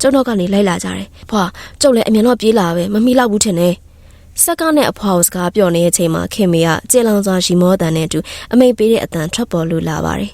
ကျုပ်တော့ကနေလိုက်လာကြတယ်ဖွာကျုပ်လည်းအမြန်တော့ပြေးလာပဲမမီလောက်ဘူးထင်တယ် စက်ကနဲ့အဖွာကိုစကားပြောနေတဲ့အချိန်မှာခင်မေကကျေလောင်စွာရီမောတန်နဲ့အတူအမိတ်ပေးတဲ့အတန်ထွက်ပေါ်လို့လာပါတယ်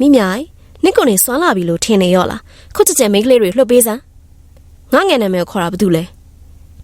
မိမြိုင်နင့်ကိုနေစွမ်းလာပြီလို့ထင်နေရော့လားခုချက်ချက်မိန်းကလေးတွေလှုပ်ပေးစမ်းငါငယ်နာမည်ကိုခေါ်တာဘာတူလဲ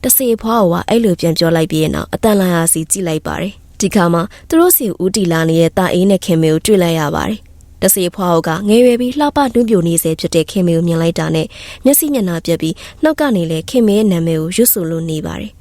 တစေဖွားကအဲ့လိုပြန်ပြောလိုက်ပြီးရင်တော့အတန်လာရစီကြည့်လိုက်ပါတယ်ဒီခါမှာသူတို့စီဦးတီလာနေတဲ့တာအေးနဲ့ခင်မေကိုတွေ့လိုက်ရပါတယ်တစေဖွားကငယ်ရွယ်ပြီးလှပတွင်းပြိုနေစေဖြစ်တဲ့ခင်မေကိုမြင်လိုက်တာနဲ့မျက်စိမျက်နှာပြက်ပြီးနှောက်ကနေလဲခင်မေရဲ့နာမည်ကိုရွတ်ဆိုလို့နေပါတယ်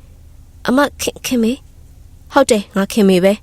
အမခင်ခင်မေဟုတ်တယ်ငါခင်မေပဲ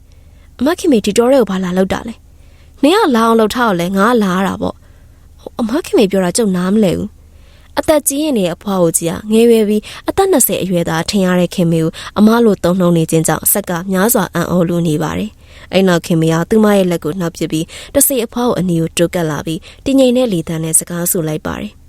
အမခင်မေဒီတော်ရဲကိုဘာလာလောက်တာလဲနင်ကလာအောင်လှုပ်ထားတော့လဲငါလာရတာပေါ့အမခင်မေပြောတာကြုံနားမလဲဘူးအသက်ကြီးရင်နေအဖွားကိုကြီးကငယ်ရွယ်ပြီးအသက်20အရွယ်သားထင်ရတဲ့ခင်မေကိုအမလိုတုံ့နှုံနေခြင်းကြောင့်ဆက်ကများစွာအံ့ဩလို့နေပါတယ်။အဲ့နောက်ခင်မေကသူမရဲ့လက်ကိုနှောက်ပစ်ပြီးတစိအဖွားကိုအနီကိုတိုးကပ်လာပြီးတင်းငိမ်တဲ့လေတန်းနဲ့စကားဆိုလိုက်ပါတယ်။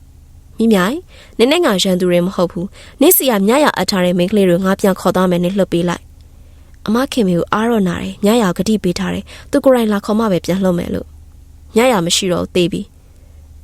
မိမြိုင်နင်းနဲ့ငါရန်သူတွေမဟုတ်ဘူး။နင်းစီကမြရအပ်ထားတဲ့မိန်းကလေးတွေငါပြန်ခေါ်သွားမယ်နဲ့လှုပ်ပေးလိုက်။အမခင်မေကိုအားရော့နာတယ်။မြရဂတိပေးထားတယ်။သူကိုယ်တိုင်လာခေါ်မှပဲပြန်လှုပ်မယ်လို့။မြရမရှိတော့သေးပြီ။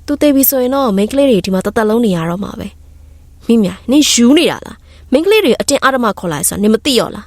သူသေးပြီဆိုရင်တော့မိန်းကလေးတွေဒီမှာတသက်လုံးနေရတော့မှာပဲမိမြနင်ယူနေတာလားမိန်းကလေးတွေအတင်းအဓမ္မခေါ်လိုက်ဆိုနင်မသိရောလား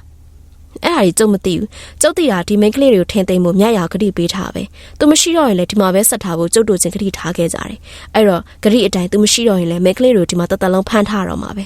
အဲ့ဟာကြီးကျုပ်မသိဘူးကျုပ်သိတာဒီမိန်းကလေးတွေကိုထင်သိမ်းမှုမြတ်ရာဂတိပေးထားပဲသူမရှိတော့ရင်လည်းဒီမှာပဲဆက်ထားဖို့ကျုပ်တို့ချင်းဂတိထားခဲ့ကြတယ်အဲ့တော့ဂတိအတိုင်းသူမရှိတော့ရင်လည်းမိန်းကလေးတွေကိုဒီမှာတသက်လုံးဖမ်းထားတော့မှာပဲ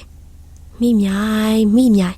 မိမြိုင်မိမြိုင်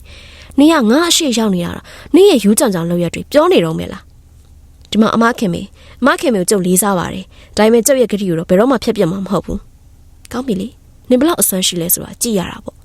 နင်ကငါအရှိရောက်နေတာနင်ရဲ့ယူကြောင်ကြောင်လောက်ရတွေပြောနေတော့မယ်လားဒီမှာအမခင်မေအမခင်မေကိုကျုပ်လေးစားပါတယ်ဒါပေမဲ့ကျုပ်ရဲ့ဂတိကိုတော့ဘယ်တော့မှဖျက်ပြတ်မှာမဟုတ်ဘူးကောင်းပြီလေနင်ဘလောက်အစွမ်းရှိလဲဆိုတာကြည့်ရတာပေါ့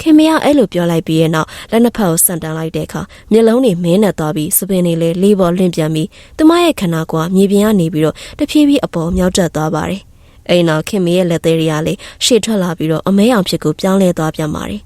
ခင်မရအဲ့လိုပြောလိုက်ပြီးရဲ့နောက်လက်နှစ်ဖက်ကိုစန်တန်လိုက်တဲ့အခါမျက်လုံးတွေမင်းနဲ့သွားပြီးစပင်တွေလည်းလေးပေါ်လင့်ပြန်ပြီးသူမရဲ့ခန္ဓာကိုယ်မြေပြင်ကနေပြီးတော့တဖြည်းဖြည်းအပေါ်မြောက်တက်သွားပါတယ်အိမ်နောက်ခင်မရဲ့လက်သေးတွေကလည်းရှေ့ထွက်လာပြီးတော့အမဲအောင်ဖြစ်ကိုပြောင်းလဲသွားပြန်ပါတယ်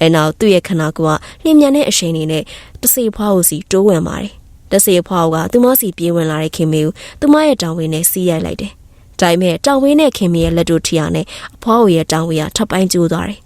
အဲနောက်သူ့ရဲ့ခန္ဓာကိုယ်ကလျင်မြန်တဲ့အရှိန်လေးနဲ့တစေဖွားကိုစီတိုးဝင်ပါတယ်တစေဖွားကသူမစီပြေးဝင်လာတဲ့ခင်မေကိုသူမရဲ့တောင်ဝင်းနဲ့စီးရိုက်လိုက်တယ်ဒါပေမဲ့တောင်ဝင်းနဲ့ခင်မေရဲ့လက်တို့ထီရနဲ့အဖွားကိုရဲ့တောင်ဝင်းကထပ်ပိုင်းကျိုးသွားတယ်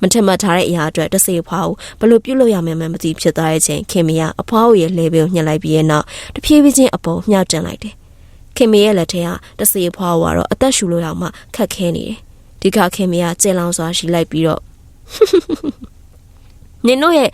မထင်မှတ်ထားတဲ့အရာအတွက်တစေဖွားကိုဘလို့ပြုတ်လို့ရမယ်မှမသိဖြစ်သွားတဲ့ချိန်ခင်မကအဖွားကိုရဲ့လေဘယ်ကိုညှက်လိုက်ပြီးရဲ့နောက်တဖြည်းဖြည်းချင်းအပေါ်မြှောက်တင်လိုက်တယ်ခင်မရဲ့လက်ထဲကတစေဖွားကတော့အသက်ရှူလို့ရမှခက်ခဲနေတယ်ဒီကခင်မကကျေလောင်စွာရှိလိုက်ပြီးတော့နင်တို့ရဲ့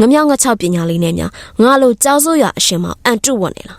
ငမြောင်ငချောက်ပညာလေးနဲ့များငါလိုကြောက်စိုးရအရှင်မအန်တုဝင်နေလား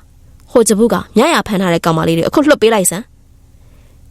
ဟိုကြဘူးကမြရဖမ်းထားတဲ့ကောင်မလေးတွေအခုလွတ်ပေးလိုက်စမ်း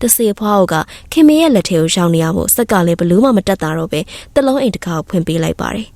တစေဖွားကခင်မရဲ့လက်ထဲကိုရှောင်းနေရမို့စက်ကလည်းဘလူးမှမတက်တာတော့ပဲတလုံးအိမ်တကာကိုဖွင့်ပေးလိုက်ပါတယ်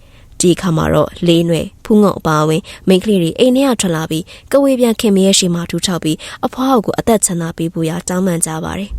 ဒီခါမှာတော့လေးနွယ်ဖူးငုံအပါဝင်မိန်းကလေးတွေအိမ်ထဲကထွက်လာပြီးကဝေးပြန်ခင်မရဲ့ရှေ့မှာထူထောက်ပြီးအဖွားကိုအသက်ချမ်းသာပေးဖို့ရာတောင်းပန်ကြပါတယ်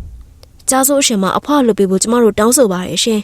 ကြားစိုးအရှင်မအဖွားလွတ်ပေးဖို့ကျမတို့တောင်းဆိုပါတယ်ရှင်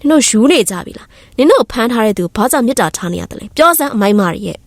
နင်တို့ယူနေကြပြီလားနင်တို့ဖမ်းထားတဲ့သူဘာကြောင့်မြစ်တာထားနေရတယ်လဲပြောစမ်းအမိုင်းမာရဲ့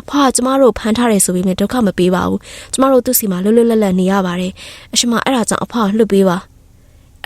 အဖွားကျမတို့ဖမ်းထားတယ်ဆိုပေမဲ့ဒုက္ခမပေးပါဘူးကျမတို့သူ့စီမှာလွတ်လွတ်လပ်လပ်နေရပါတယ်အရှင်မအဲ့ဒါကြောင့်အဖွားလွတ်ပေးပါ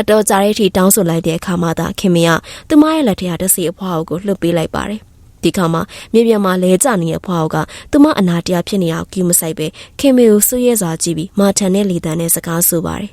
အတော်ကြာတဲ့အထိတောင်းဆိုလိုက်တဲ့အခါမှာသာခင်မင်ကသူမရဲ့လက်ထက်ကတစီအဖွားကိုလှုပ်ပေးလိုက်ပါတယ်ဒီခါမှာမြေပြင်မှာလဲကျနေတဲ့ဖွားကသူမအနာတရားဖြစ်နေအောင်ကြည့်မဆိုင်ပဲခင်မေကိုဆွေးရဲစွာကြည့်ပြီးမာထန်နဲ့လီတန်နဲ့စကားဆိုပါတယ်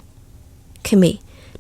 ခင်မေ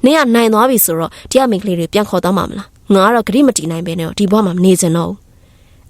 နင်ကနိုင်သွားပြီဆိုတော့တရားမင်္ဂလေးတွေပြန်ခေါ်တော့မှာမလားငါကတော့ဂရိမတီနိုင်ပဲနဲ့ဒီဘဝမှာမနေချင်တော့ဘူး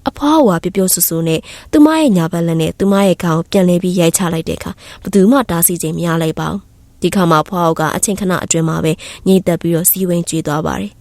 အဖွားဟွာပြပြဆူဆူနဲ့သူမရဲ့ညာဘက်လက်နဲ့သူမရဲ့ခေါင်းပြန်လဲပြီးရိုက်ချလိုက်တဲ့အခါဘသူမှတားဆီးခြင်းမရလိုက်ပါဘူးဒီခါမှာဖွားဟောကအချင်းခဏအတွင်းမှာပဲညှိတက်ပြီးတော့စီဝင်းကြွေသွားပါတယ်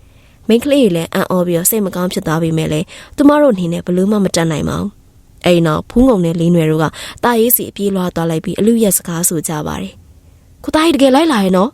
မိန်းကလေးတွေလည်းအံ့ဩပြီးတော့စိတ်မကောင်းဖြစ်သွားပြီမဲ့လေသူမတို့အနေနဲ့ဘလို့မှမတတ်နိုင်ပါဘူးအဲ့နောက်ဖူးငုံနဲ့လင်းရွယ်တို့ကတာရေးစီအပြေးလွှားသွားလိုက်ပြီးအလူရက်စကားဆိုကြပါတယ်ကိုသားကြီးတကယ်လိုက်လာရဲ့နော်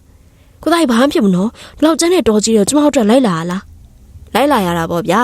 ကိုသားကြီးဘာမှဖြစ်မနော်လောက်ကျန်းတဲ့တော်ကြီးတော့ကျမတို့အတွက်လိုက်လာရလားလိုက်လာရတာပေါ့ဗျာ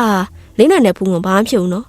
လင်းနယ်နဲ့ဖူးငုံဘာမှဖြစ်ဘူးနော်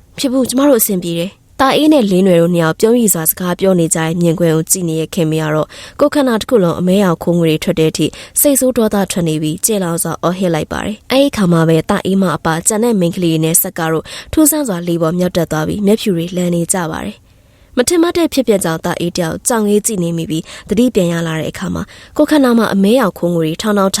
ဖြစ်ဘူးကျမတို့အဆင်ပြေတယ်တာအေးနဲ့လင်းရွယ်တို့နှစ်ယောက်ပြုံးရည်စွာစကားပြောနေကြတဲ့မြင်ကွင်းကိုကြည့်နေတဲ့ခင်မရတော့ကိုခန္ဓာတစ်ခုလုံးအမဲအောင်ခိုးငွေတွေထွက်တဲ့အထိစိတ်ဆိုးဒေါသထွက်နေပြီးကြေလောင်စွာအော်ဟစ်လိုက်ပါတယ်။အဲဒီခါမှပဲတာအေးမအပါကြံတဲ့မိန်းကလေးနဲ့ဆက်ကားတို့ထူးဆန်းစွာလေးပေါ်မြောက်တက်သွားပြီးမျက်ဖြူတွေလန်နေကြပါတယ်။မထင်မှတ်တဲ့ဖြစ်ပျက်ကြောင့်တာအေးတယောက်ကြောင်လေးကြည့်နေမိပြီးတတိပြန်ရလာတဲ့အခါမှာကိုခန္ဓာမှာအမဲအောင်ခိုးငွေတွေထောင်းထောင်းထ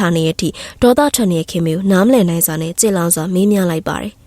နေတဲ့အထိဒေါသထွက်နေတဲ့ခင်မေကိုနားမလည်နိုင်စွာနဲ့ကြေလောင်စွာမေးမြန်းလိုက်ပါတယ်။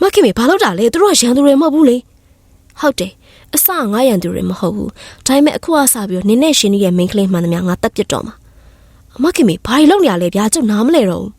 မခင်မေဘာလို့တာလဲသူတို့ကရန်သူတွေမဟုတ်ဘူးလေ။ဟုတ်တယ်အစငါရန်သူတွေမဟုတ်ဘူးဒါပေမဲ့အခုအစားပြီးနင်းနဲ့ရှင်ကြီးရဲ့ main claim မှန်သမျှငါတက်ပြစ်တော့မှာအမခင်မေဘာတွေလုပ်နေရလဲဗျာကျုပ်နားမလဲတော့ဘူး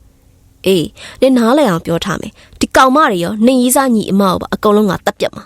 အေးနင်နားလဲအောင်ပြောထားမယ်ဒီကောင်မတွေရောနင်ကြီးစားညီအမကိုပါအကုန်လုံးငါတက်ပြတ်မှာ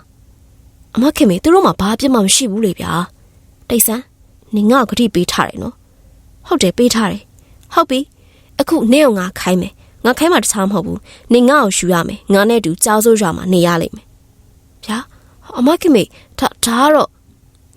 အမခင်မေသူတို့မှဘာပြစ်မှမရှိဘူးလေဗျာတိတ်ဆန်းနင်ငါ့ကိုဂတိပေးထားတယ်နော်ဟုတ်တယ်ပေးထားတယ်ဟုတ်ပြီအခုနင့်ကိုငါခိုင်းမယ် ငါခိုင်းမှတခြားမဟုတ်ဘူးနင်ငါ့ကိုယူရမယ်ငါနဲ့တူကြောက်စိုးရွာမှာနေရလိမ့်မယ်ဗျာအမခင်မေဒါဒါကတော့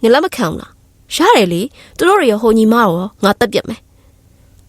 နေလက်မခံဘူးလားရတယ်လေသူတို့ရဟိုညီမရောငါတက်ပြတ်မယ်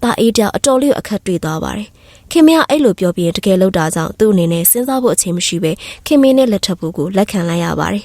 တာအေးတယောက်အတော်လေးအခက်တွေ့သွားပါတယ်ခင်မအဲ့လိုပြောပြီးရင်တကယ်လို့တာကြောင့်သူ့အနေနဲ့စဉ်းစားဖို့အချိန်မရှိပဲခင်မင်းနဲ့လက်ထပ်ဖို့ကိုလက်ခံလိုက်ရပါတယ်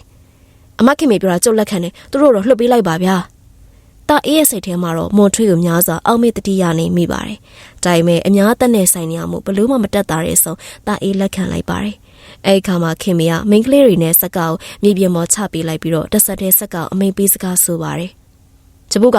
အမခင်မေပြောတာကြုတ်လက်ခံတယ်သူတို့တော့လှုပ်ပေးလိုက်ပါဗျာ တာအေးရဲ့စိတ်ထဲမှာတော့မွန်ထွေးကိုများစွာအောက်မေ့တတိယနေမိပါတယ်ဒါပေမဲ့အများတက်နဲ့ဆိုင်နေအောင်မို့ဘလို့မှမတက်တာတဲ့ဆုံးတာအေးလက်ခံလိုက်ပါတယ်အဲ့ခါမှာခင်မရမိန်းကလေးတွေနဲ့စက်ကောက်မြေပြင်ပေါ်ချပေးလိုက်ပြီးတော့တဆက်တဲ့စက်ကောက်အမိန်ပေးစကားဆိုပါတယ်။ကျပုက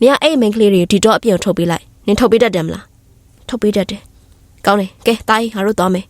နင်ကအဲ့မိန်းကလေးတွေဒီတော့အပြင်ထုတ်ပေးလိုက်။နင်ထုတ်ပေးတတ်တယ်မလား။ထုတ်ပေးတတ်တယ်။ကောင်းတယ်။ကဲတားကြီးငါတို့သွားမယ်။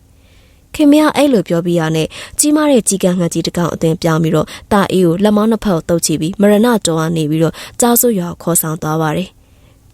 ခင်မရအဲ့လိုပြောပြီးရနဲ့ကြီးမားတဲ့ကြီးကန်းငှက်ကြီးတစ်ကောင်အသွင်ပြောင်းပြီးတော့တာအေးကိုလက်မောင်းနှစ်ဖက်ကိုတုပ်ချပြီးမရဏတော်ကနေပြီးတော့ကြောက်ဆွရွာခေါ်ဆောင်သွားပါတယ်။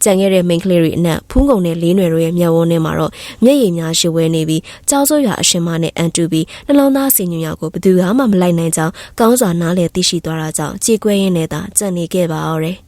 ကြံခဲ့တဲ့မိန်းကလေးတွေအနက်ဖူးကုံနဲ့လေးနွယ်တို့ရဲ့မျက်ဝန်းထဲမှာတော့မျက်ရည်များရှိဝဲနေပြီးကြောက်စိုးရွာအရှင်မနဲ့အန်တူပြီးနှလုံးသားစင်ညွှန်ရောက်ကိုဘယ်သူမှမလိုက်နိုင်ကြောင်းကောင်းစွာနားလည်သိရှိသွားတာကြောင့်ကြေကွဲရင်းနဲ့သာကြံနေခဲ့ပါတော့တယ်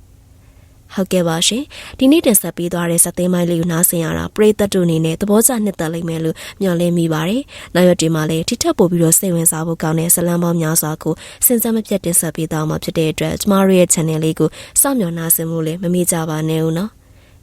ဟုတ်ကဲ့ပါရှင်ဒီနေ့တင်ဆက်ပေးသွားတဲ့စက်သိမ်းပိုင်းလေးကိုနားဆင်ရတာပရိသတ်တို့အနေနဲ့သဘောကျနှစ်သက်လိမ့်မယ်လို့မျှော်လင့်မိပါတယ်နောက်ရတင်မှာလည်းထိထပ်ပို့ပြီးတော့စိတ်ဝင်စားဖို့ကောင်းတဲ့ဇလံပေါင်းများစွာကိုစဉ်ဆက်မပြတ်တင်ဆက်ပေးသွားမှာဖြစ်တဲ့အတွက်ကျမတို့ရဲ့ channel လေးကိုစောင့်မျှော်နားဆင်မှုလည်းမမေ့ကြပါနဲ့ဦးနော်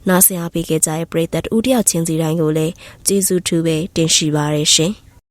နားဆင်အားပေးခဲ့ကြတဲ့ပရိသတ်ဦးတယောက်ချင်းစီတိုင်းကိုလည်းကျေးဇူးထူးပဲတင်ရှိပါရရှင်။